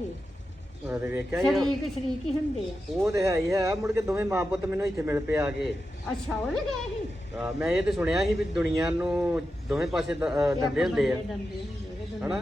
ਉਹਦੇ ਵੇਖਿਆ ਹੀ ਆ। ਸ਼ਰੀਕ ਸ਼ਰੀਕ ਹੀ ਹੁੰਦੇ ਆ। ਉਹ ਤੇ ਹੈ ਹੀ ਹੈ ਮੁੜ ਕੇ ਦੋਵੇਂ ਮਾਂ ਪੁੱਤ ਮੈਨੂੰ ਇੱਥੇ ਮਿਲ ਪਏ ਆ ਕੇ। ਅੱਛਾ ਉਹ ਵੀ ਗਏ ਸੀ? ਆ, ਮੈਂ ਇਹ ਤੇ ਸੁਣਿਆ ਸੀ ਵੀ ਦੁਨੀਆ ਨੂੰ ਦੋਵੇਂ ਪਾਸੇ ਦ- ਅ, ਦੰਦੇ ਹੁੰਦੇ ਆ। ਦੰਦੇ ਹੁੰਦੇ ਉਹਦੇ ਹਨਾ?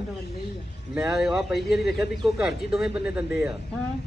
ਮੈਂ ਆ ਪਹਿਲੀ ਵਾਰੀ ਵੇਖਿਆ ਵੀ ਇੱਕੋ ਘਰ 'ਚ ਹੀ ਦੋਵੇਂ ਬੰਨੇ ਦੰਦੇ ਆ। ਹਾਂ।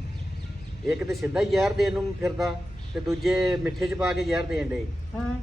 ਇੱਕ ਤੇ ਸਿੱਧਾ ਹੀ ਜ਼ਹਿਰ ਦੇਣ ਨੂੰ ਫਿਰਦਾ ਤੇ ਦੂਜੇ ਮਿੱਠੇ 'ਚ ਪਾ ਕੇ ਜ਼ਹਿਰ ਦੇਣ ਦੇ ਹਾਂ।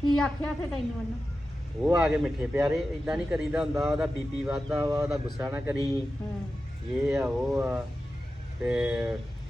ਕੀ ਆਖਿਆ ਤੇ ਤੈਨੂੰ ਉਹਨੂੰ? ਉਹ ਆ ਕੇ ਮਿੱਠੇ ਪਿਆਰੇ ਇਦਾਂ ਨਹੀਂ ਕਰੀਦਾ ਹੁੰਦਾ ਉਹਦਾ ਬੀਪੀ ਵੱਧਦਾ ਵਾ ਉਹਦਾ ਗੁੱਸਾ ਨਾ ਕਰੀ। ਹਾਂ। ਇਹ ਆ ਉਹ ਆ ਤੇ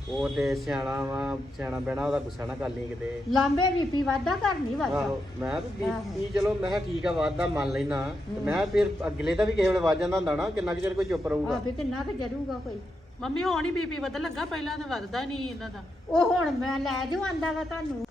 ਉਹ ਤੇ ਸਿਆਣਾ ਵਾ ਸਿਆਣਾ ਬਹਿਣਾ ਉਹਦਾ ਗੁੱਸਾ ਨਾ ਕਰ ਲਈ ਕਿਤੇ। ਲਾਂਬੇ ਬੀਪੀ ਵਾਧਾ ਘਰ ਨਹੀਂ ਵਾਧਾ। ਆਹੋ ਮੈਂ ਵੀ ਬੀਪੀ ਚਲੋ ਮੈਂ ਕਿਹਾ ਠੀਕ ਆ ਵਾਧਾ ਮੰਨ ਲੈਣਾ ਤੇ ਮੈਂ ਕਿਹਾ ਫਿਰ ਅਗਲੇ ਦਾ ਵੀ ਕਿਸੇ ਵੇਲੇ ਵੱਜ ਜਾਂਦਾ ਹੁੰਦਾ ਨਾ ਕਿੰਨਾ ਕੁ ਚਿਰ ਕੋਈ ਚੁੱਪ ਰਹੂਗਾ। ਆਪੇ ਕਿੰਨਾ ਕੁ ਜਰੂਗਾ ਕੋਈ। ਮੰਮੀ ਹੁਣ ਹੀ ਬੀਪੀ ਵਧਣ ਲੱਗਾ ਪਹਿਲਾਂ ਤਾਂ ਵੱਧਦਾ ਨਹੀਂ ਇਹਨਾਂ ਦਾ। ਉਹ ਹੁਣ ਮੈਂ ਲੈ ਜਾਉ ਆਂਦਾ ਵਾ ਤੁਹਾਨੂੰ।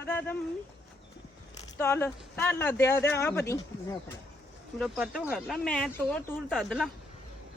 ਆਦਾ ਦਾ ਮੰਮੀ। ਤਲ ਤਾਲਾ ਦਿਆ ਦੇ। ਆ ਬਦੀ ਮੇਰਾ ਪਰਤੋ ਹਰਲਾ ਮੈਂ ਤੋਰ ਤੂਰ ਤਦਲਾ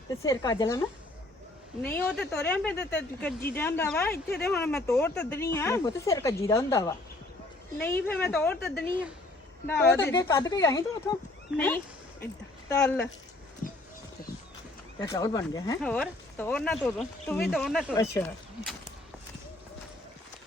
ਤੇ ਸਿਰ ਕੱਜਣਾ ਨਾ। ਨਹੀਂ ਉਹ ਤੇ ਤੋਰਿਆ ਪੇ ਤੇ ਕੱਜੀ ਜਾਂਦਾ ਵਾ ਇੱਥੇ ਤੇ ਹੁਣ ਮੈਂ ਤੋਰ ਤਦਣੀ ਆ। ਉਹ ਤੇ ਸਿਰ ਕੱਜੀ ਦਾ ਹੁੰਦਾ ਵਾ। ਨਹੀਂ ਫੇ ਮੈਂ ਤੋਰ ਤਦਣੀ ਆ। ਨਾ ਉਹ ਤੇ ਅੱਗੇ ਕੱਢ ਕੇ ਆਈ ਤੂੰ ਉਥੋਂ। ਨਹੀਂ ਏਦਾਂ ਤਲ। ਤੇ ਟੌਰ ਬਣ ਗਿਆ ਹੈ? ਹੋਰ ਤੋਰ ਨਾ ਤੋਰ ਤੂੰ ਵੀ ਤੋਰ ਨਾ ਤੋਰ। ਅੱਛਾ।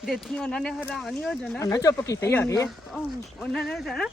ਦੇਖੀ ਉਹਨਾਂ ਨੇ ਹੈਰਾਨ ਹੀ ਹੋ ਜਾਣਾ। ਉਹਨਾਂ ਚੁੱਪ ਕੀਤੇ ਹੀ ਆ ਗਏ। ਆ। ਆਹੋ, ਉਹਨਾਂ ਨੇ ਜਾਣਾ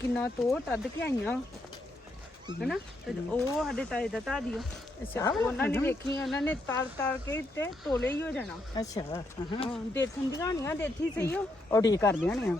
ਕਿੰਨਾ ਤੋੜ ਤੱਦ ਕੇ ਆਈਆਂ। ਹੈਨਾ? ਤੇ ਉਹ ਸਾਡੇ ਤਾਏ ਦਾ ਧਾ ਦਿਓ। ਅੱਛਾ ਉਹਨਾਂ ਨੇ ਵੇਖੀ ਉਹਨਾਂ ਨੇ ਤਾਰ ਤਾਰ ਕੇ ਤੇ ਤੋਲੇ ਹੀ ਹੋ ਜਾਣਾ। ਅੱਛਾ ਹਾਂ ਹਾਂ। ਦੇਖਣ ਦੀਆਂ ਹੋਣੀਆਂ ਦੇਖੀ ਸਹੀ ਹੋ। ਉਹ ਢੀ ਕਰਦੀਆਂ ਨੇ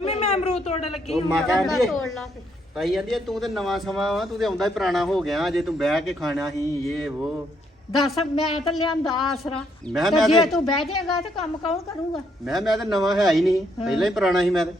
ਮੈਂ ਮੈਂ ਅਮਰੂਦ ਤੋੜਨ ਲੱਗੀ ਉਹ ਮਾਤਾ ਆਂਦੀ ਤੋੜ ਲਾ ਤੇ ਤਾਈ ਆਂਦੀ ਤੂੰ ਤੇ ਨਵਾਂ ਸਮਾਂ ਵਾ ਤੂੰ ਤੇ ਆਉਂਦਾ ਹੀ ਪੁਰਾਣਾ ਹੋ ਗਿਆ। ਜੇ ਤੂੰ ਬਹਿ ਕੇ ਖਾਣਾ ਸੀ ਇਹ ਉਹ ਦੱਸ ਮੈਂ ਤਾਂ ਲਿਆਂਦਾ ਆਸਰਾ। ਮੈਂ ਤੇ ਮੈਂ ਜੇ ਤੇ ਤੂੰ ਬਹਿ ਜਾਏਗਾ ਤੇ ਕੰਮ ਕੌਣ ਕਰੂਗਾ? ਮੈਂ ਮੈਂ ਤੇ ਨਵਾਂ ਹੈ ਹੀ ਨਹੀਂ। ਪਹਿਲਾਂ ਹੀ ਪੁਰਾਣਾ ਸੀ ਮੈਂ ਤੇ।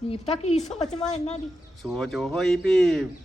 ਕੀ ਪਤਾ ਕੀ ਸੋਚਵਾ ਇਹਨਾਂ ਦੀ? ਸੋਚ ਉਹ ਹੋਈ ਵੀ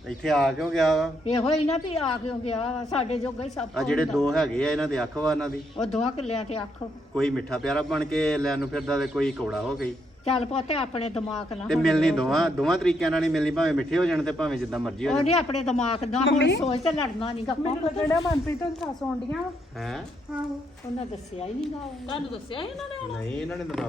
ਇੱਥੇ ਆ ਕਿਉਂ ਗਿਆ ਵਾ? ਇਹੋ ਹੀ ਨਾ ਵੀ ਆ ਕਿਉਂ ਗਿਆ ਵਾ, ਸਾਡੇ ਜੋਗਾ ਹੀ ਸਭ ਆ ਜਿਹੜੇ ਦੋ ਹੈਗੇ ਆ ਇਹਨਾਂ ਦੇ ਅੱਖ ਵਾ ਇਹਨਾਂ ਦੀ। ਉਹ ਦੋਹਾਂ ਕਿੱਲਿਆਂ ਤੇ ਅੱਖ। ਕੋਈ ਮਿੱਠਾ ਪਿਆਰਾ ਬਣ ਕੇ ਲੈਣ ਨੂੰ ਫਿਰਦਾ ਤੇ ਕੋਈ ਕੌੜਾ ਹੋ ਗਈ ਚੱਲ ਪੁੱਤੇ ਆਪਣੇ ਦਿਮਾਗ ਨਾਲ ਤੇ ਮਿਲਣੀ ਦੋਵਾਂ ਦੋਵਾਂ ਤਰੀਕਿਆਂ ਨਾਲ ਨਹੀਂ ਮਿਲਣੀ ਭਾਵੇਂ ਮਿੱਠੇ ਹੋ ਜਾਣ ਤੇ ਭਾਵੇਂ ਜਿੱਦਾਂ ਮਰਜ਼ੀ ਹੋ ਉਹਨੇ ਆਪਣੇ ਦਿਮਾਗ ਨਾਲ ਹੁਣ ਸੋਚ ਤੇ ਲੜਨਾ ਨਹੀਂ ਗਾ। ਜਿਹੜਾ ਮਨਪ੍ਰੀਤ ਦੀ ਸੱਸ ਆਉਂਦੀਆਂ ਹੈ? ਉਹਨੇ ਦੱਸਿਆ ਹੀ ਨਹੀਂ ਗਾ। ਤੁਹਾਨੂੰ ਦੱਸਿਆ ਸੀ ਇਹਨਾਂ ਨੇ ਨਹੀਂ ਇਹਨਾਂ ਨੇ ਤਾਂ ਨਾ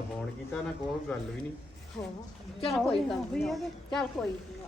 ਫੋਨ ਕੀਤਾ ਨਾ ਕੋਈ ਗੱਲ ਵੀ ਨਹੀਂ ਚਲ ਕੋਈ ਗੱਲ ਨਹੀਂ ਚੱਲ ਕੋਈ ਨੀ।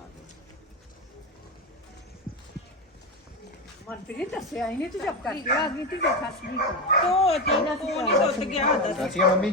ਮਨਪ੍ਰੀਤ ਦੱਸਿਆ ਹੀ ਨਹੀਂ ਤੂੰ ਜਬ ਕਰਕੇ ਆ ਗਈ ਤੂੰ ਫਸ ਗਈ ਤੋ ਤੀ ਤੂੰ ਨਹੀਂ ਟੁੱਟ ਗਿਆ ਦੱਸ। ਸਤਿ ਸ਼੍ਰੀ ਅਕਾਲ ਮੰਮੀ।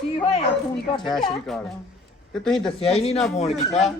ਕੀ ਹੋਇਆ? ਫੋਨ ਕਰ ਸਤਿ ਸ਼੍ਰੀ ਅਕਾਲ। ਤੇ ਤੁਸੀਂ ਦੱਸਿਆ ਹੀ ਨਹੀਂ ਨਾ ਫੋਨ ਕੀਤਾ?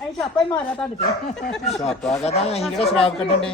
ਐ ਛਾਪਾ ਹੀ ਮਾਰਿਆ ਤੁਹਾਡੇ ਤੇ। ਸਾਪਾ ਕਹਦਾ? ਅਸੀਂ ਕਿਹੜਾ ਸ਼ਰਾਬ ਕੱਢਣ ਦੇ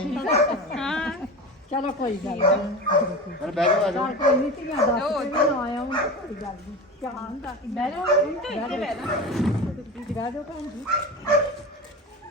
ਚਲੋ ਕੋਈ ਗੱਲ ਨਹੀਂ। ਫਿਰ ਬਹਿ ਜਾਓ ਆ ਜਾਓ। ਚੱਲ ਕੋਈ ਨਹੀਂ ਧੀਆਂ ਦੱਸ ਕੇ ਵੀ ਨਾ ਆਇਆ ਹੁਣ ਕੋਈ ਗੱਲ ਨਹੀਂ। ਧਿਆਨ ਦਾ ਬਹਿ ਜਾ ਬਹਿ ਜਾ ਬਹਿ ਜਾ ਭੈਣ ਜੀ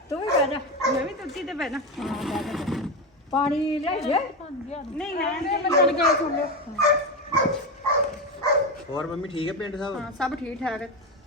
ਤੂੰ ਵੀ ਬਹਿ ਜਾ ਮੈਂ ਵੀ ਤੁੱਤੀ ਤੇ ਬੈਣਾ ਹਾਂ ਬਹਿ ਜਾ ਪਾਣੀ ਲਿਆਈਏ ਨਹੀਂ ਮੈਂ ਹੋਰ ਮੰਮੀ ਠੀਕ ਹੈ ਪਿੰਡ ਸਾਹਿਬ ਸਭ ਠੀਕ ਠਾਕ।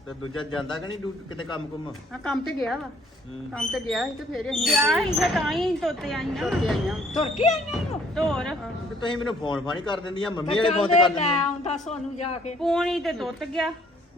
ਤੇ ਦੂਜਾ ਜਾਂਦਾ ਕਿ ਨਹੀਂ ਡਿਊ- ਕਿਤੇ ਕੰਮ ਕੁਮ? ਆ ਕੰਮ ਤੇ ਗਿਆ ਵਾ। ਕੰਮ ਤੇ ਗਿਆ ਸੀ ਤੇ ਫੇਰ ਅਸੀਂ ਜਾ ਹੀ ਤਾਂ ਹੀ ਤੋਤੇ ਆਈਆਂ ਤੇ ਆਈਆਂ ਤੁਰ ਕੇ ਆਈਆਂ ਓ। ਤੋਰ। ਤੇ ਤੁਸੀਂ ਮੈਨੂੰ ਫੋਨ ਫਾਨੀ ਕਰ ਦਿੰਦੀਆਂ ਮੰਮੀ ਵਾਲੇ ਫੋਨ ਤੇ ਕਰ ਲੈ ਦਿੰਦੀਆਂ। ਆਉਂਦਾ ਸੋਨੂੰ ਜਾ ਕੇ। ਪੋਣੀ ਤੇ ਟੁੱਟ ਗਿਆ।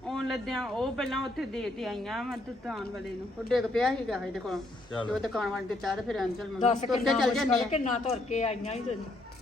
ਆਉਣ ਲੱਦਿਆਂ ਉਹ ਪਹਿਲਾਂ ਉੱਥੇ ਦੇ ਤੇ ਆਈਆਂ ਮੈਂ ਦੁਕਾਨ ਵਾਲੇ ਨੂੰ। ਉਹ ਡਿੱਗ ਪਿਆ ਸੀਗਾ ਇਹਦੇ ਕੋਲ। ਤੇ ਉਹ ਦੁਕਾਨ ਵਾਲੇ ਦੇ ਚਾਹ ਤੇ ਫਿਰ ਅੰਚਲ ਮੰਮੀ ਦੱਸ ਤੁਰ ਕੇ ਕਿੰਨਾ ਚੱਲ ਮੁਸ਼ਕਲ ਜਾਂਦੇ ਆ। ਕਿੰਨਾ ਤੁਰ ਕੇ ਆਈਆਂ ਹੀ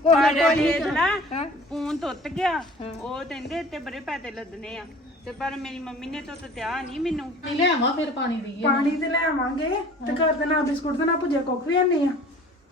ਸਾਡੇ ਦੇਖ ਨਾ ਫੋਨ ਟੁੱਟ ਗਿਆ। ਉਹ ਕਹਿੰਦੇ ਤੇ ਬੜੇ ਪੈਸੇ ਲੱਦਨੇ ਆ। ਤੇ ਪਰ ਮੇਰੀ ਮੰਮੀ ਨੇ ਤਾਂ ਤਿਆ ਨਹੀਂ ਮੈਨੂੰ। ਲਿਆਵਾਂ ਫਿਰ ਪਾਣੀ ਦੀ ਪਾਣੀ ਤੇ ਲੈ ਆਵਾਂਗੇ ਤੇ ਘਰ ਦੇ ਨਾਲ ਬਿਸਕੁਟ ਤੇ ਨਾ ਭੁਜਿਆ ਕੁੱਖ ਵੀ ਨਹੀਂ ਆ।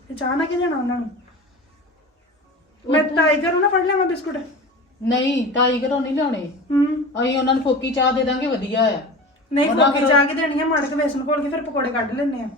ਤੇ ਚਾਹ ਨਾ ਕਿ ਦੇਣਾ ਉਹਨਾਂ ਨੂੰ? ਮੈਂ ਟਾਈਗਰ ਨੂੰ ਨਾ ਫੜ ਲਿਆਵਾਂ ਬਿਸਕੁਟ। ਨਹੀਂ ਤਾਈ ਘਰੋਂ ਨਹੀਂ ਲਿਆਉਣੇ। ਹੂੰ। ਅਸੀਂ ਉਹਨਾਂ ਨੂੰ ਫੋਕੀ ਚਾਹ ਦੇ ਦਾਂਗੇ ਵਧੀਆ ਆ। ਨਹੀਂ ਫੋਕੀ ਜਾ ਕੇ ਦੇਣੀ ਆ? ਮੜ ਕੇ ਵੇਸਣ ਘੋਲ ਕੇ ਫਿਰ ਪਕੌੜੇ ਕੱਢ ਲੈਣੇ ਆ।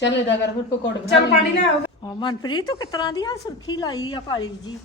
ਚੱਲ ਏਦਾਂ ਕਰ ਫਿਰ ਪਕੌੜੇ ਬਣਾ ਚੱਲ ਪਾਣੀ ਲੈ ਆਓ ਹਾਂ ਮਨਪ੍ਰੀਤ ਤੂੰ ਕਿਸ ਤਰ੍ਹਾਂ ਦੀ ਆ? ਸੁਰਖੀ ਲਾਈ ਆ ਕਾਲੀ ਜੀ।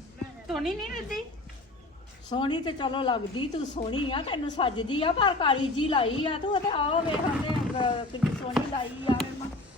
ਤੋਣੀ ਨਹੀਂ ਲੱਦੀ ਸੋਹਣੀ ਤੇ ਚਲੋ ਲੱਗਦੀ ਤੂੰ ਸੋਹਣੀ ਆ ਤੈਨੂੰ ਸੱਜਦੀ ਆ ਪਰ ਕਾਲੀ ਜੀ ਲਾਈ ਆ ਤੂੰ ਤੇ ਆਓ ਵੇਖਾਂਦੇ ਕਿੰਨੀ ਸੋਹਣੀ ਲਾਈ ਆ।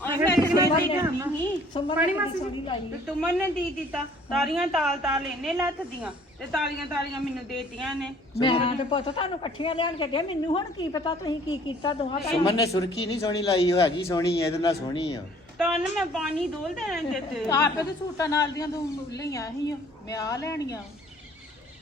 ਵੇਖਾਂ ਦੀ ਸੁਮਰ ਪਾਣੀ ਮਾਸੀ ਸੋਹਣੀ ਲਾਈ ਤੇ ਤੁਮਨ ਨੇ ਦੀ ਦਿੱਤਾ। ਤਾਲੀਆਂ ਤਾਲ ਤਾਲ ਇਹਨੇ ਲੱਥਦੀਆਂ ਤੇ ਤਾਲੀਆਂ ਤਾਲੀਆਂ ਮੈਨੂੰ ਦੇਤੀਆਂ ਨੇ। ਮੈਂ ਤੇ ਪੁੱਤ ਤੁਹਾਨੂੰ ਇਕੱਠੀਆਂ ਲਿਆਣ ਕੇ ਗਿਆ ਮੈਨੂੰ ਹੁਣ ਕੀ ਪਤਾ ਤੁਸੀਂ ਕੀ ਕੀਤਾ ਦੋਹਾਂ ਸੁਮਨ ਨੇ? ਸੁਰਖੀ ਨਹੀਂ ਸੋਹਣੀ ਲਾਈ ਉਹ ਹੈਗੀ ਸੋਹਣੀ ਇਹਦੇ ਨਾਲ ਸੋਹਣੀ ਆ। ਤਨ ਮੈਂ ਪਾਣੀ ਡੋਲ ਦੇਣਾ ਤੇ। ਤੇ ਆਪੇ ਤੇ ਸੂਟਾਂ ਨਾਲ ਦੀਆਂ ਤੂੰ ਲਈਆਂ ਸੀ ਮੈਂ ਆ ਲੈਣੀਆਂ।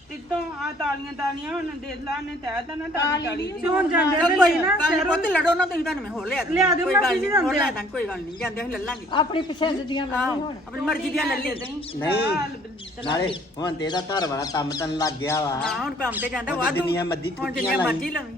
ਤਿੱਤੋਂ ਆ ਤਾਲੀਆਂ ਤਾਲੀਆਂ ਹੁਣ ਲਾ ਨੇ ਤਹਿ ਤਾਂ ਨਾ ਤਾਲੀ ਤਾਲੀ ਦੀ। ਜਾਂਦੇ ਆ ਕੋਈ ਨਾ ਕੱਲ ਪੁੱਤ ਲੜੋ ਨਾ ਤੁਸੀਂ ਤੁਹਾਨੂੰ ਮੈਂ ਹੋਰ ਲਿਆ ਲਿਆ ਦਿਓ, ਕੋਈ ਗੱਲ ਮਾਸੀ ਜੀ ਨਹੀਂ, ਹੋਰ ਜਾਂਦੇ। ਲੈ ਦਾਂ ਕੋਈ ਗੱਲ ਨਹੀਂ ਜਾਂਦੇ ਅਸੀਂ ਲੈ ਲਾਂਗੇ। ਆਪਣੀ ਪਸੰਦ ਦੀਆਂ ਲੱਗੀ ਹੁਣ। ਆਪਣੀ ਮਰਜ਼ੀ ਦੀਆਂ ਲੈ ਲਈ ਨਹੀਂ ਨਾਲੇ ਹੁਣ ਤੇ ਇਹਦਾ ਘਰ ਵਾਲਾ ਤੰਮ ਤਨ ਲੱਗ ਗਿਆ ਵਾ। ਹਾਂ ਹੁਣ ਕੰਮ ਤੇ ਜਾਂਦਾ ਵਾਧੂ। ਮਰਜ਼ੀ ਛੁੱਟੀਆਂ ਜਿੰਨੀਆਂ ਲਾਈ। ਮਰਜ਼ੀ ਲਵੀਂ।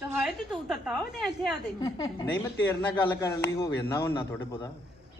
ਤਾਂ ਹਾਏ ਤੇ ਤੂੰ ਤੱਤਾ ਉਹਦੇ ਇੱਥੇ ਆ ਦੇ ਨਹੀਂ ਮੈਂ ਤੇਰੇ ਨਾਲ ਗੱਲ ਕਰਨ ਲਈ ਹੋ ਜਾਂਦਾ ਹੁਣ ਨਾ ਥੋੜੇ ਬਹੁਤਾ।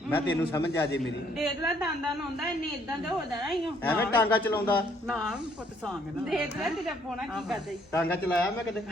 ਮੈਂ ਤੈਨੂੰ ਸਮਝ ਆ ਜੇ ਮੇਰੀ। ਦੇਖ ਲੈ ਦੰਦਾਂ ਨੂੰ ਆਉਂਦਾ ਇਹਨੇ ਇਦਾਂ ਦਾ ਹੋ ਜਾਣਾ ਹੀ ਐਵੇਂ ਟਾਂਗਾ ਚਲਾਉਂਦਾ। ਨਾ ਪੁੱਤ ਸਾਂਗ ਨਾ। ਦੇਖ ਲੈ ਤੇਰਾ ਪੋਣਾ ਕੀ ਕਰਦਾ। ਈ ਟਾਂਗਾ ਚਲਾਇਆ ਮੈਂ ਕਦੇ?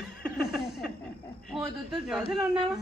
ਉਹ ਤੂੰ ਤੂੰ ਜੋ ਚਲਾਉਣਾ ਵਾ?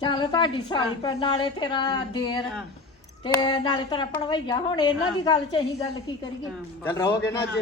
ਚੱਲ ਤੁਹਾਡੀ ਸਾਲੀ ਪਰ ਨਾਲੇ ਤੇਰਾ ਦੇਰ ਤੇ ਨਾਲੇ ਤੇਰਾ ਭਣਵਈਆ ਹੁਣ ਇਹਨਾਂ ਦੀ ਗੱਲ 'ਚ ਅਸੀਂ ਗੱਲ ਕੀ ਕਰੀਏ? ਚੱਲ ਰਹੋਗੇ ਨਾ ਅੱਜ?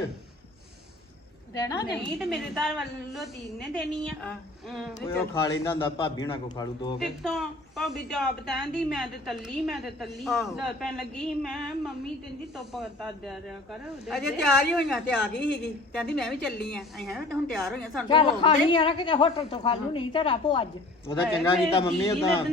ਦੇਣਾ ਨਹੀਂ। ਤੇ ਮੇਰੇ ਘਰ ਵੱਲੋਂ ਤੀਨ ਨੇ ਦੇਣੀ ਆ। ਹਮ। ਓਏ ਉਹ ਖਾ ਲੈਂਦਾ ਹੁੰਦਾ ਭਾਬੀ ਹੁਣਾਂ ਕੋ ਖਾਲੂ ਦੋ ਕੁ। ਕਿੱਥੋਂ? ਭਾਬੀ ਤੇ ਆਪ ਕਹਿੰਦੀ ਮੈਂ ਤੇ ਤੱਲੀ ਮੈਂ ਤੇ ਤੱਲੀ ਲੜ ਪੈਣ ਲੱਗੀ ਮੈਂ ਮੰਮੀ ਕਹਿੰਦੀ ਧੁੱਪ ਕਰਤਾ ਦਿਆ ਰਿਆ ਕਰ ਉਹਦੇ ਅਜੇ ਤਿਆਰ ਹੀ ਹੋਈਆਂ ਤੇ ਆ ਗਈ ਸੀਗੀ। ਕਹਿੰਦੀ ਮੈਂ ਵੀ ਚੱਲੀ ਆ। ਅਸੀਂ ਹਾਂ ਹੁਣ ਤਿਆਰ ਹੋਈਆਂ ਸਾਨੂੰ ਤਾਂ ਚੱਲ ਹੋ ਖਾਣੀ ਆ ਨਾ ਕਿਤੇ ਹੋਟਲ ਤੋਂ ਖਾਲੂ ਨਹੀਂ ਤੇ ਰਾਪੋ ਅੱਜ। ਉਹਦਾ ਚੰਗਾ ਕੀਤਾ ਮੰਮੀ ਉਦਾਂ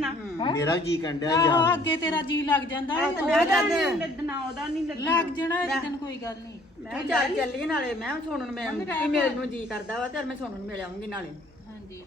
ਮੇਰਾ ਵੀ ਜੀ ਕੰਡਿਆ ਯਾਰ। ਅੱਗੇ ਤੇਰਾ ਜੀ ਲੱਗ ਜਾਂਦਾ। ਤੇ ਮੈਂ ਚੱਲ ਲੱਦਣਾ ਉਹਦਾ ਨਹੀਂ ਲੱਗਣਾ ਲੱਗ ਜਾਣਾ ਦਿਨ ਕੋਈ ਗੱਲ ਨਹੀਂ। ਮੈਂ ਕਿਹਾ ਚੱਲ ਨਾਲੇ ਮੈਂ ਸੋਨੂੰ ਨੂੰ ਮੈਂ ਮਿਲਣ ਨੂੰ ਜੀ ਕਰਦਾ ਵਾ ਤੇ ਮੈਂ ਸੋਨੂੰ ਨੂੰ ਮਿਲ ਆਉਂਗੀ ਨਾਲੇ। ਹਾਂਜੀ।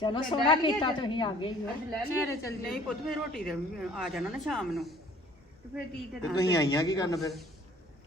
ਚਲੋ ਸੋਹਣਾ ਕੀਤਾ ਤੁਸੀਂ ਆ ਗਏ ਹੋ। ਸਵੇਰੇ ਚੱਲ ਨਹੀਂ ਪੁੱਤ ਫੇਰ ਰੋਟੀ ਦੇ ਆ ਜਾਣਾ ਨਾ ਸ਼ਾਮ ਨੂੰ। ਫਿਰ ਤੀ ਤੇ ਤੇ ਤੁਸੀਂ ਆਈਆਂ ਕੀ ਕਰਨ ਫਿਰ?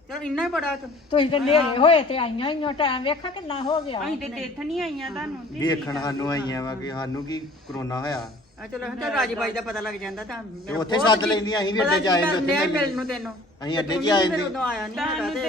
ਚਲ ਇੰਨਾ ਹੀ ਬੜਾ ਤੂੰ। ਤੁਸੀਂ ਤੇ ਨੇਰੇ ਹੋਏ ਤੇ ਆਈਆਂ ਹੀ ਟਾਈਮ ਵੇਖਾ ਕਿੰਨਾ ਹੋ ਗਿਆ। ਅਸੀਂ ਤੇ ਦੇਖ ਨਹੀਂ ਆਈਆਂ ਤੁਹਾਨੂੰ ਤੇ ਵੇਖਣ ਸਾਨੂੰ ਆਈਆਂ ਵਾ ਕਿ ਸਾਨੂੰ ਕੀ ਕਰੋਨਾ ਹੋਇਆ। ਆ ਚਲੋ ਤਾਂ ਰਾਜੀ ਬਾਈ ਦਾ ਪਤਾ ਲੱਗ ਜਾਂਦਾ ਤਾਂ। ਤੇ ਉੱਥੇ ਸੱਦ ਲੈਂਦੀਆਂ ਅਸੀਂ ਵੀ ਅੱਡੇ ਚ ਆਏ ਤੇ ਉੱਥੇ ਮਿਲ ਮਿਲਣ ਨੂੰ ਤੈਨੂੰ। ਅਸੀਂ ਅੱਡੇ 'ਚ ਹੀ ਆਏ ਸੀ ਉਦੋਂ ਆਇਆ ਨਹੀਂ ਹੈਗਾ ਤੁਹਾਨੂੰ ਤੇ ਤੇ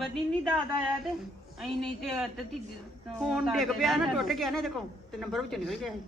ਨੰਬਰ ਨਹੀਂ ਨਹੀਂ ਦਾਦਾ ਆਇਆ ਤੇ ਅਸੀਂ ਨਹੀਂ ਤੇ ਤੋਂ ਫੋਨ ਡਿੱਗ ਪਿਆ ਨਾ ਟੁੱਟ ਗਿਆ ਨਾ ਦੇਖੋ ਤੇ ਨੰਬਰ ਵਿੱਚ ਨਿਕਲ ਗਿਆ ਸੀ।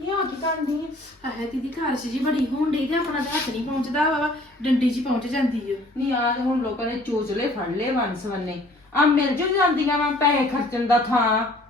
ਇਹ ਆ ਕੀ ਕਰਨੀ ਹੈ ਹੈ ਦੀਦੀ ਖਾਰਸ਼ ਜੀ ਬੜੀ ਹੋਣ ਡਈ ਤੇ ਆਪਣਾ ਤਾਂ ਹੱਥ ਨਹੀਂ ਪਹੁੰਚਦਾ ਵਾ ਡੰਡੀ ਜੀ ਪਹੁੰਚ ਜਾਂਦੀ ਓ ਨਹੀਂ ਆ ਹੁਣ ਲੋਕਾਂ ਨੇ ਚੋਚਲੇ ਫੜ ਲਏ ਵੰਸ ਵੰਨੇ ਆ ਮਿਲ ਜੋ ਜਾਂਦੀਆਂ ਵਾ ਪੈਸੇ ਖਰਚਣ ਦਾ ਥਾਂ।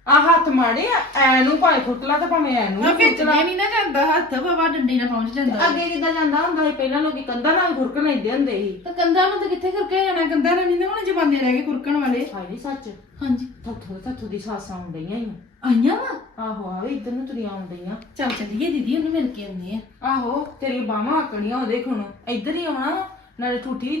ਆ ਹੱਥ ਮਾੜੇ ਆ, ਐ ਨੂੰ ਭਾਵੇਂ ਫੁੱਟਲਾ ਤੇ ਭਾਵੇਂ ਐ ਨੂੰ ਵਿੱਚ ਫੁੱਟਲਾ ਨਹੀਂ ਨਾ ਜਾਂਦਾ ਹੱਥ ਬਾਬਾ ਡੰਡੀ ਨਾਲ ਪਹੁੰਚ ਜਾਂਦਾ ਅੱਗੇ ਕਿੱਦਾਂ ਜਾਂਦਾ ਹੁੰਦਾ ਸੀ ਪਹਿਲਾਂ ਲੋਕੀ ਕੰਧਾਂ ਨਾਲ ਗੁਰਕ ਲੈਂਦੇ ਹੁੰਦੇ ਸੀ। ਤਾਂ ਕੰਦਾ ਨੂੰ ਤਾਂ ਕਿੱਥੇ ਕਰਕੇ ਜਾਣਾ ਕੰਦਾ ਨਾਲ ਨਹੀਂ ਨਾ ਹੁਣ ਜਮਾਨੇ ਰਹਿ ਗਏ ਕੁਰਕਣ ਵਾਲੇ। ਹਾਏ ਨੀ ਸੱਚ। ਹਾਂਜੀ। ਥੱਥੋ ਥੱਥੋ ਦੀ ਸਾਸਾਂ ਹੁੰਦੀਆਂ ਹੀ ਆਈਆਂ ਵਾ? ਆਹੋ ਆਵੇ ਇੱਧਰ ਨੂੰ ਤੁਰੀਆਂ ਹੁੰਦੀਆਂ ਚੱਲ ਚੱਲੀਏ ਦੀਦੀ ਉਹਨੂੰ ਮਿਲ ਕੇ ਆਉਂਦੇ ਆ। ਆਹੋ ਤੇਰੀ ਬਾਹਾਂ ਆਕਣੀਆਂ ਉਹਦੇ ਖਣੋ ਇੱਧਰ ਹੀ ਆਉਣਾ ਵਾ, ਨਾਲੇ ਠੂਠੀ ਵੀ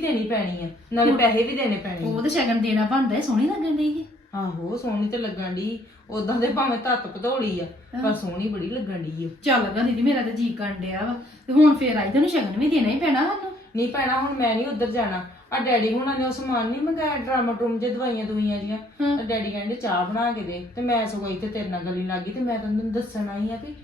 ਦੇਣੀ ਪੈਣੀ ਆ ਨਾਲੇ ਪੈਸੇ ਵੀ ਦੇਣੇ ਪੈਣੇ ਆ। ਉਹ ਤਾਂ ਸ਼ਗਨ ਦੇਣਾ ਬਣਦਾ ਹੈ ਸੋਹਣੀ ਲੱਗਣ ਡਈ ਹੈ ਆਹੋ ਸੋਹਣੀ ਤੇ ਲੱਗਣ ਦੀ ਉਦਾਂ ਦੇ ਭਾਵੇਂ ਧੱਤ ਪਧੋੜੀ ਆ ਪਰ ਸੋਹਣੀ ਬੜੀ ਲੱਗਣ ਦੀ ਆ। ਚੱਲ ਗਾ ਦੀਦੀ ਮੇਰਾ ਤਾਂ ਜੀ ਕਰਨ ਡਿਆ ਵਾ। ਤੇ ਹੁਣ ਫੇਰ ਆਈ ਤੈਨੂੰ ਸ਼ਗਨ ਵੀ ਦੇਣਾ ਹੀ ਪੈਣਾ ਸਾਨੂੰ। ਨਹੀਂ ਭੈਣਾ ਹੁਣ ਮੈਂ ਨਹੀਂ ਉੱਧਰ ਜਾਣਾ। ਆ ਡੈਡੀ ਹੁਣਾਂ ਨੇ ਉਹ ਸਮਾਨ ਨਹੀਂ ਮੰਗਾਇਆ ਡਰਾਮਾ ਟਰੂਮ ਜੇ ਦਵਾਈਆਂ ਦਵਾਈਆਂ ਜੀਆਂ ਆ ਡੈਡੀ ਕਹਿੰਦੇ ਚਾਹ ਬਣਾ ਕੇ ਦੇ। ਤੇ ਮੈਂ ਸਗੋਂ ਇੱਥੇ ਤੇਰੇ ਨਾਲ ਗਲੀ ਲੱਗੀ ਤੇ ਮੈਂ ਤੈਨੂੰ ਦੱਸਣ ਆਈ ਆ ਵੀ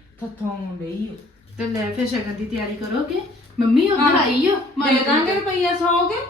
ਥੱਥੋਂ ਆਉਣ ਡਈ ਓ। ਤੇ ਲੈ ਫਿਰ ਸ਼ਗਨ ਦੀ ਤਿਆਰੀ ਕਰੋਗੇ ਮੰਮੀ ਉਧਰ ਆਈ ਓ। ਦੇ ਦਾਂਗੇ ਰੁਪਈਆ 100 ਕੇ?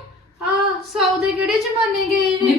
ਆ ਸੌ ਦੇ ਕਿਹੜੇ ਜ਼ਮਾਨੇ ਗਏ ਨਹੀਂ ਭੈਣੇ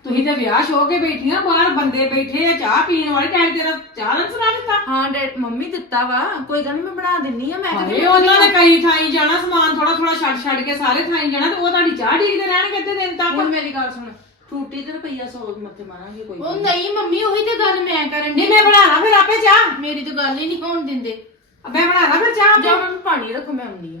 ਤੁਸੀਂ ਤਾਂ ਵਿਆਹ ਸ਼ੋ ਕੇ ਬੈਠੀਆਂ ਬਾਹਰ ਬੰਦੇ ਬੈਠੇ ਆ ਚਾਹ ਪੀਣ ਵਾਲੇ ਟਾਈਮ ਤੇਰਾ ਚਾਹ ਨਾ ਸੁਣਾ ਦਿੱਤਾ। ਹਾਂ ਡੈਡ ਮੰਮੀ ਦਿੱਤਾ ਵਾ ਕੋਈ ਗੱਲ ਨਹੀਂ ਮੈਂ ਬਣਾ ਦਿੰਨੀ ਆ ਮੈਂ ਹਾਏ ਉਹਨਾਂ ਨੇ ਕਈ ਥਾਈਂ ਜਾਣਾ ਸਮਾਨ ਥੋੜਾ ਥੋੜਾ ਛੱਡ ਛੱਡ ਕੇ ਸਾਰੇ ਥਾਈਂ ਜਾਣਾ ਤੇ ਉਹ ਤੁਹਾਡੀ ਚਾਹ ਢੀਕਦੇ ਰਹਿਣਗੇ ਅੱਧੇ ਦਿਨ ਤੱਕ? ਹੁਣ ਮੇਰੀ ਗੱਲ ਸੁਣ ਟੂਟੀ ਤੇ ਰੁਪਈਆ 100 ਮੱਥੇ ਮਾਰਾਂਗੇ ਕੋਈ ਉਹ ਨਹੀਂ ਮੰਮੀ ਉਹੀ ਤੇ ਗੱਲ ਮੈਂ ਕਰਨ ਨਹੀਂ ਮੈਂ ਬਣਾਣਾ ਫਿਰ ਆਪੇ ਚਾਹ। ਮੇਰੀ ਤਾਂ ਗੱਲ ਹੀ ਨਹੀਂ ਹੋਣ ਦਿੰਦੇ। ਮੈਂ ਬਣਾਣਾ ਫਿਰ ਚਾਹ ਜਾਂ ਮੈਨੂੰ ਪਾਣੀ ਰੱਖੋ ਮੈਂ ਆਉਂਦੀ ਆ।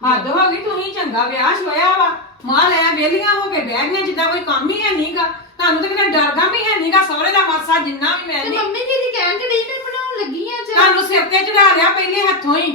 ਹੱਦ ਹੋ ਗਈ ਤੁਸੀਂ ਚੰਗਾ ਵਿਆਹ ਹੋਇਆ ਵਾ। ਮਾਂ ਲੈ ਵੇਲੀਆਂ ਹੋ ਕੇ ਬਹਿ ਗਈਆਂ ਜਿੱਦਾਂ ਕੋਈ ਕੰਮ ਹੀ ਹੈ ਨਹੀਂਗਾ ਤੁਹਾਨੂੰ ਤਾਂ ਕਿਤੇ ਡਰਦਾ ਵੀ ਹੈ ਨਹੀਂਗਾ ਸਹੁਰੇ ਦਾ ਮਾਸਾ ਜਿੰਨਾ ਵੀ ਮੈਂ ਤੇ ਨਹੀਂ। ਮੰਮੀ ਕਿਹਦੀ ਕਹਿਣ ਤੇ ਨਹੀਂ ਤੇ ਬਣਾਉਣ ਲੱਗੀ ਆ ਚਾਹ। ਤੁਹਾਨੂੰ ਸਿਰ ਤੇ ਚੜਾ ਲਿਆ ਪਹਿਲੇ ਹੱਥੋਂ ਹੀ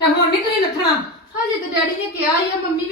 ਤੇ ਹੁਣ ਨਹੀਂ ਤੁਸੀਂ ਨੱਥਣਾ ਹਜੇ ਤੇ ਡੈਡੀ ਨੇ ਕਿਹਾ ਹੀ ਆ ਮੰਮੀ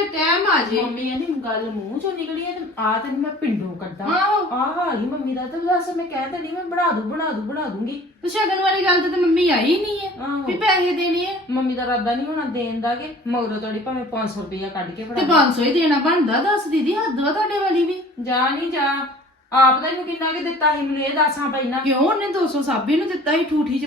ਉਸੇ ਟਾਈਮ ਆ ਜੇ। ਮੰਮੀ ਕਹਿੰਦੀ ਗੱਲ ਮੂੰਹ ਚੋਂ ਨਿਕਲੀ ਹੈ ਤੇ ਆ ਤੇ ਮੈਂ ਪਿੰਡੋਂ ਕੱਢਾਂ। ਆਹੋ। ਆ ਹਾਲ ਹੀ ਮੰਮੀ ਦਾ। ਤੇ ਦੱਸ ਮੈਂ ਕਹਿ ਤਾਂ ਨਹੀਂ ਮੈਂ ਬਣਾ ਦੂੰ ਬਣਾ ਦੂੰ ਬਣਾ ਦੂੰਗੀ। ਤੇ ਸ਼ਗਨ ਵਾਲੀ ਗੱਲ ਤੇ ਤਾਂ ਮੰਮੀ ਆਈ ਨਹੀਂ ਹੈ ਆਹੋ। ਵੀ ਪੈਸੇ ਦੇਣੇ ਆ ਮੰਮੀ ਦਾ ਇਰਾਦਾ ਨਹੀਂ ਹੋਣਾ ਦੇਣ ਦਾ ਕਿ ਮਗਰੋਂ ਤੁਹਾਡੀ ਭਾਵੇਂ 500 ਰੁਪਇਆ ਕੱਢ ਕੇ ਤੇ ਫੜਾ। 500 ਹੀ ਦੇਣਾ ਬਣਦਾ ਦੱਸ ਦੀਦੀ ਹੱਦ ਵਾ ਤੁਹਾਡੇ ਵਾਲੀ ਵੀ। ਜਾ ਨਹੀਂ ਜਾ। ਆਪ ਦਾ ਇਹਨੂੰ ਕਿੰਨਾ ਕਿ ਦਿੱਤਾ ਸੀ ਮੈਨੂੰ ਇਹ ਦੱਸਾਂ ਪਹਿਲਾਂ। ਕਿਉਂ? ਉਹਨੇ 200 ਸਾਬੀ ਨੂੰ ਦਿੱਤਾ ਸੀ ਠੂਠੀ ਚ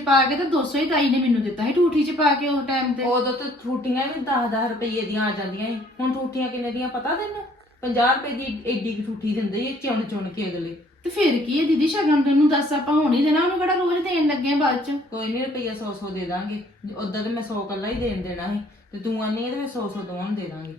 ਪਾ ਕੇ ਤੇ 200 ਹੀ ਤਾਈ ਨੇ ਮੈਨੂੰ ਦਿੱਤਾ ਸੀ ਠੂਠੀ ਚ ਪਾ ਕੇ ਉਹ ਟਾਈਮ ਤੇ। ਉਦੋਂ ਤੇ ਠੂਟੀਆਂ ਵੀ 10-10 ਰੁਪਏ ਦੀਆਂ ਆ ਜਾਂਦੀਆਂ ਸੀ। ਹੁਣ ਠੂਟੀਆਂ ਕਿੰਨੇ ਦੀਆਂ ਪਤਾ ਤੈਨੂੰ? 50 ਰੁਪਏ ਦੀ ਏਡੀ ਕੁ ਠੂਠੀ ਦਿੰਦੇ ਇਹ ਚੁਣ ਚੁਣ ਕੇ ਅਗਲੇ। ਤੇ ਫਿਰ ਕੀ ਹੈ ਦੀਦੀ ਸ਼ਗਨ ਤੈਨੂੰ ਦੱਸ ਆਪਾਂ ਹੁਣ ਹੀ ਦੇਣਾ ਉਹਨੂੰ ਕਿਹੜਾ ਰੋਜ਼ ਦੇਣ ਲੱਗੇ ਆ ਬਾਅਦ ਚ? ਕੋਈ ਨਹੀਂ ਰੁਪਈਆ 100-100 ਦੇ ਦਾਂਗੇ। ਉਦੋਂ ਤੇ ਮੈਂ 100 ਕੱਲਾ ਹੀ ਦੇਣ ਦੇਣਾ ਸੀ ਤੇ ਤੂੰ ਆਨੀ ਤੇ 100-100 ਦੋਵਾਂ ਨੂੰ ਦੇ ਦਾਂਗੇ।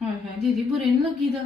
ਹਾਂ ਹਾਂ ਦੀਦੀ ਬੁਰੇ ਨਹੀਂ ਲੱਗੀਦਾ।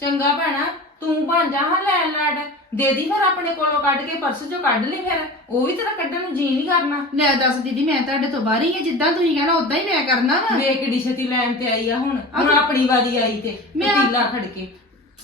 ਚੰਗਾ ਭੈਣਾ ਤੂੰ ਬਣ ਜਾ ਹਾਂ ਲੈਣ ਲੈਣ ਦੇ ਦੀ ਫਿਰ ਆਪਣੇ ਕੋਲੋਂ ਕੱਢ ਕੇ ਪਰਸ ਚੋਂ ਕੱਢ ਲਈ ਫਿਰ। ਉਹ ਵੀ ਤੇਰਾ ਕੱਢਣ ਨੂੰ ਜੀ ਨਹੀਂ ਕਰਨਾ। ਲੈ ਦੱਸ ਦੀਦੀ ਮੈਂ ਤੁਹਾਡੇ ਤੋਂ ਬਾਹਰ ਹੀ ਆ ਜਿੱਦਾਂ ਤੁਸੀਂ ਕਹਿਣਾ ਉਦਾਂ ਹੀ ਮੈਂ ਕਰਨਾ ਵਾ। ਵੇ ਕਿੱਡੀ ਛੇਤੀ ਲੈਣ ਤੇ ਆਈ ਆ ਹੁਣ? ਹੁਣ ਆਪਣੀ ਵਾਰੀ ਆਈ ਤੇ ਮੈਂ- ਪਤੀਲਾ ਖੜ ਕੇ।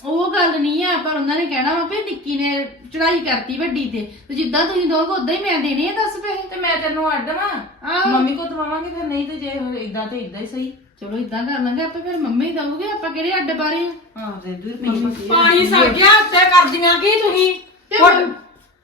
ਉਹ ਗੱਲ ਨਹੀਂ ਆ ਪਰ ਉਹਨਾਂ ਨੇ ਕਹਿਣਾ ਵਾ ਵੀ ਨਿੱਕੀ ਨੇ ਚੜਾਈ ਕਰਤੀ ਵੱਡੀ ਤੇ। ਤੇ ਜਿੱਦਾਂ ਤੁਸੀਂ ਦੋਗੇ ਉਦਾਂ ਹੀ ਮੈਂ ਦੇਣੇ ਆ 10 ਪੈਸੇ। ਤੇ ਮੈਂ ਤੈਨੂੰ ਅੱਡ ਵਾਂ ਆਹੋ। ਮੰਮੀ ਕੋ ਦਵਾਵਾਂਗੇ ਫਿਰ ਨਹੀਂ ਤੇ ਜੇ ਇਦਾਂ ਤੇ ਇਦਾਂ ਹੀ ਸਹੀ। ਚਲੋ ਇਦਾਂ ਕਰ ਲਾਂਗੇ ਆਪੇ ਫਿਰ ਮੰਮੀ ਦਊਗੇ ਆਪਾਂ ਕਿਹੜੇ ਅੱਡ ਬਾਰੇ ਆ? ਹਾਂ ਦੇ ਦੂ ਰੁਪਏ ਪਾਣੀ ਸੜ ਗਿਆ ਉੱਤੇ ਕਰਦੀਆਂ ਕੀ ਤੁਸੀਂ? ਤੇ ਮੰਮ-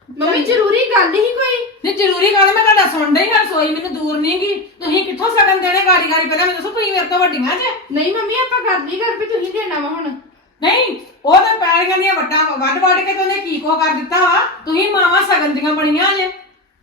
ਮੰਮੀ ਜ਼ਰੂਰੀ ਗੱਲ ਹੀ ਕੋਈ? ਨਹੀਂ ਜ਼ਰੂਰੀ ਗੱਲ ਮੈਂ ਤੁਹਾਡਾ ਸੁਣਦਾ ਹੀ ਹਾਂ ਸੋਈ ਮੈਨੂੰ ਦੂਰ ਨਹੀਂ ਗਈ ਤੁਸੀਂ ਕਿੱਥੋਂ ਸਗਨ ਦੇਣੇ ਗਾੜੀ ਗਾੜੀ ਪਹਿਲਾਂ? ਮੈਨੂੰ ਦੱਸੋ ਤੁਸੀਂ ਮੇਰੇ ਤੋਂ ਵੱਡੀਆਂ ਜੇ? ਨਹੀਂ ਮੰਮੀ ਆਪਾਂ ਕਰਦੀ ਕਰ ਵੀ ਤੁਸੀਂ ਦੇਣਾ ਵਾ ਹੁਣ। ਨਹੀਂ ਉਹ ਤਾਂ ਪੈਲੀਆਂ ਦੀਆਂ ਵੱਡਾਂ ਵੱਡ ਵੱਡ ਕੇ ਤੇ ਉਹਨੇ ਕੀ ਕੋ ਕਰ ਦਿੱਤਾ ਵਾ? ਤੁਸੀਂ ਮਾਵਾਂ ਸਗਨ ਦੀਆਂ ਬਣੀਆਂ ਜੇ।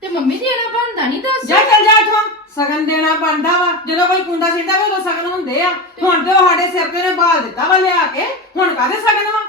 ਤੇ ਮੰਮੀ ਦੇਣਾ ਬਣਦਾ ਨਹੀਂ ਦੱਸ। ਜਾ ਚੱਲ ਜਾ ਇੱਥੋਂ ਸਗਨ ਦੇਣਾ ਬਣਦਾ ਵਾ। ਜਦੋਂ ਕੋਈ ਕੁੰਡਾ ਛਿੰਦਾ ਵਾ ਉਦੋਂ ਸਗਨ ਹੁੰਦੇ ਆ। ਹੁਣ ਤੇ ਉਹ ਸਾਡੇ ਸਿਰ ਤੇ ਨੇ ਬਾਲ ਦਿੱਤਾ ਵਾ ਲਿਆ ਕੇ। ਹੁਣ ਕਾਹਦੇ ਸਗਨ ਵਾ?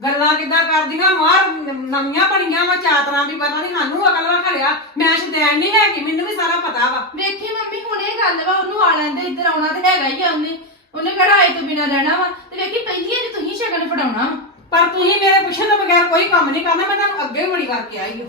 ਗੱਲਾਂ ਕਿੱਦਾਂ ਕਰਦੀਆਂ? ਮਾਰ ਨਵੀਆਂ ਬਣੀਆਂ ਵਾ ਚਾਤਰਾਂ ਵੀ ਪਤਾ ਨਹੀਂ ਸਾਨੂੰ ਅਕਲ ਵਾ ਖੜਿਆ ਮੈਂ ਸ਼ਦੈਨ ਨਹੀਂ ਹੈਗੀ ਮੈਨੂੰ ਵੀ ਸਾਰਾ ਪਤਾ ਵਾ। ਵੇਖੀ ਮੰਮੀ ਹੁਣ ਇਹ ਗੱਲ ਵਾ ਉਹਨੂੰ ਆ ਲੈਂਦੇ ਇੱਧਰ ਆਉਣਾ ਤੇ ਹੈਗਾ ਹੀ ਆ ਉਹਨੇ। ਉਹਨੇ ਕਿਹੜਾ ਆਏ ਤੋਂ ਬਿਨਾ ਰਹਿਣਾ ਵਾ। ਤੇ ਵੇਖੀ ਪਹਿਲੀ ਵਾਰੀ ਤੁਸੀਂ ਸ਼ਗਨ ਫੜਾਉਣਾ ਵਾ। ਪਰ ਤੁਸੀਂ ਮੇਰੇ ਪੁੱਛਣ ਤੋਂ ਬਗੈਰ ਕੋਈ ਕੰਮ ਨਹੀਂ ਕਰਨਾ ਮੈਂ ਤੁਹਾਨੂੰ ਅੱਗੇ ਵੀ ਬੜੀ ਕਰਕੇ ਆਈ ਹਾਂ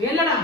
ਵੇਲਣਾ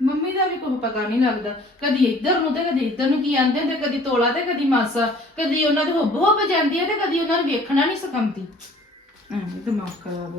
ਮੰਮੀ ਦਾ ਵੀ ਕੋਈ ਪਤਾ ਨਹੀਂ ਲੱਗਦਾ। ਕਦੀ ਇੱਧਰ ਨੂੰ ਤੇ ਕਦੀ ਇੱਧਰ ਨੂੰ ਕੀ ਆਂਦੇ ਤੇ ਕਦੀ ਤੋਲਾ ਤੇ ਕਦੀ ਮਾਸਾ। ਕਦੀ ਉਹਨਾਂ ਦੇ ਹੁੱਬ ਹੁੱਬ ਜਾਂਦੀ ਹੈ ਤੇ ਕਦੀ ਉਹਨਾਂ ਨੂੰ ਵੇਖਣਾ ਨਹੀਂ ਸਕੰਦੀ ਐਵੇਂ ਦਿਮਾਗ ਖਰਾਬ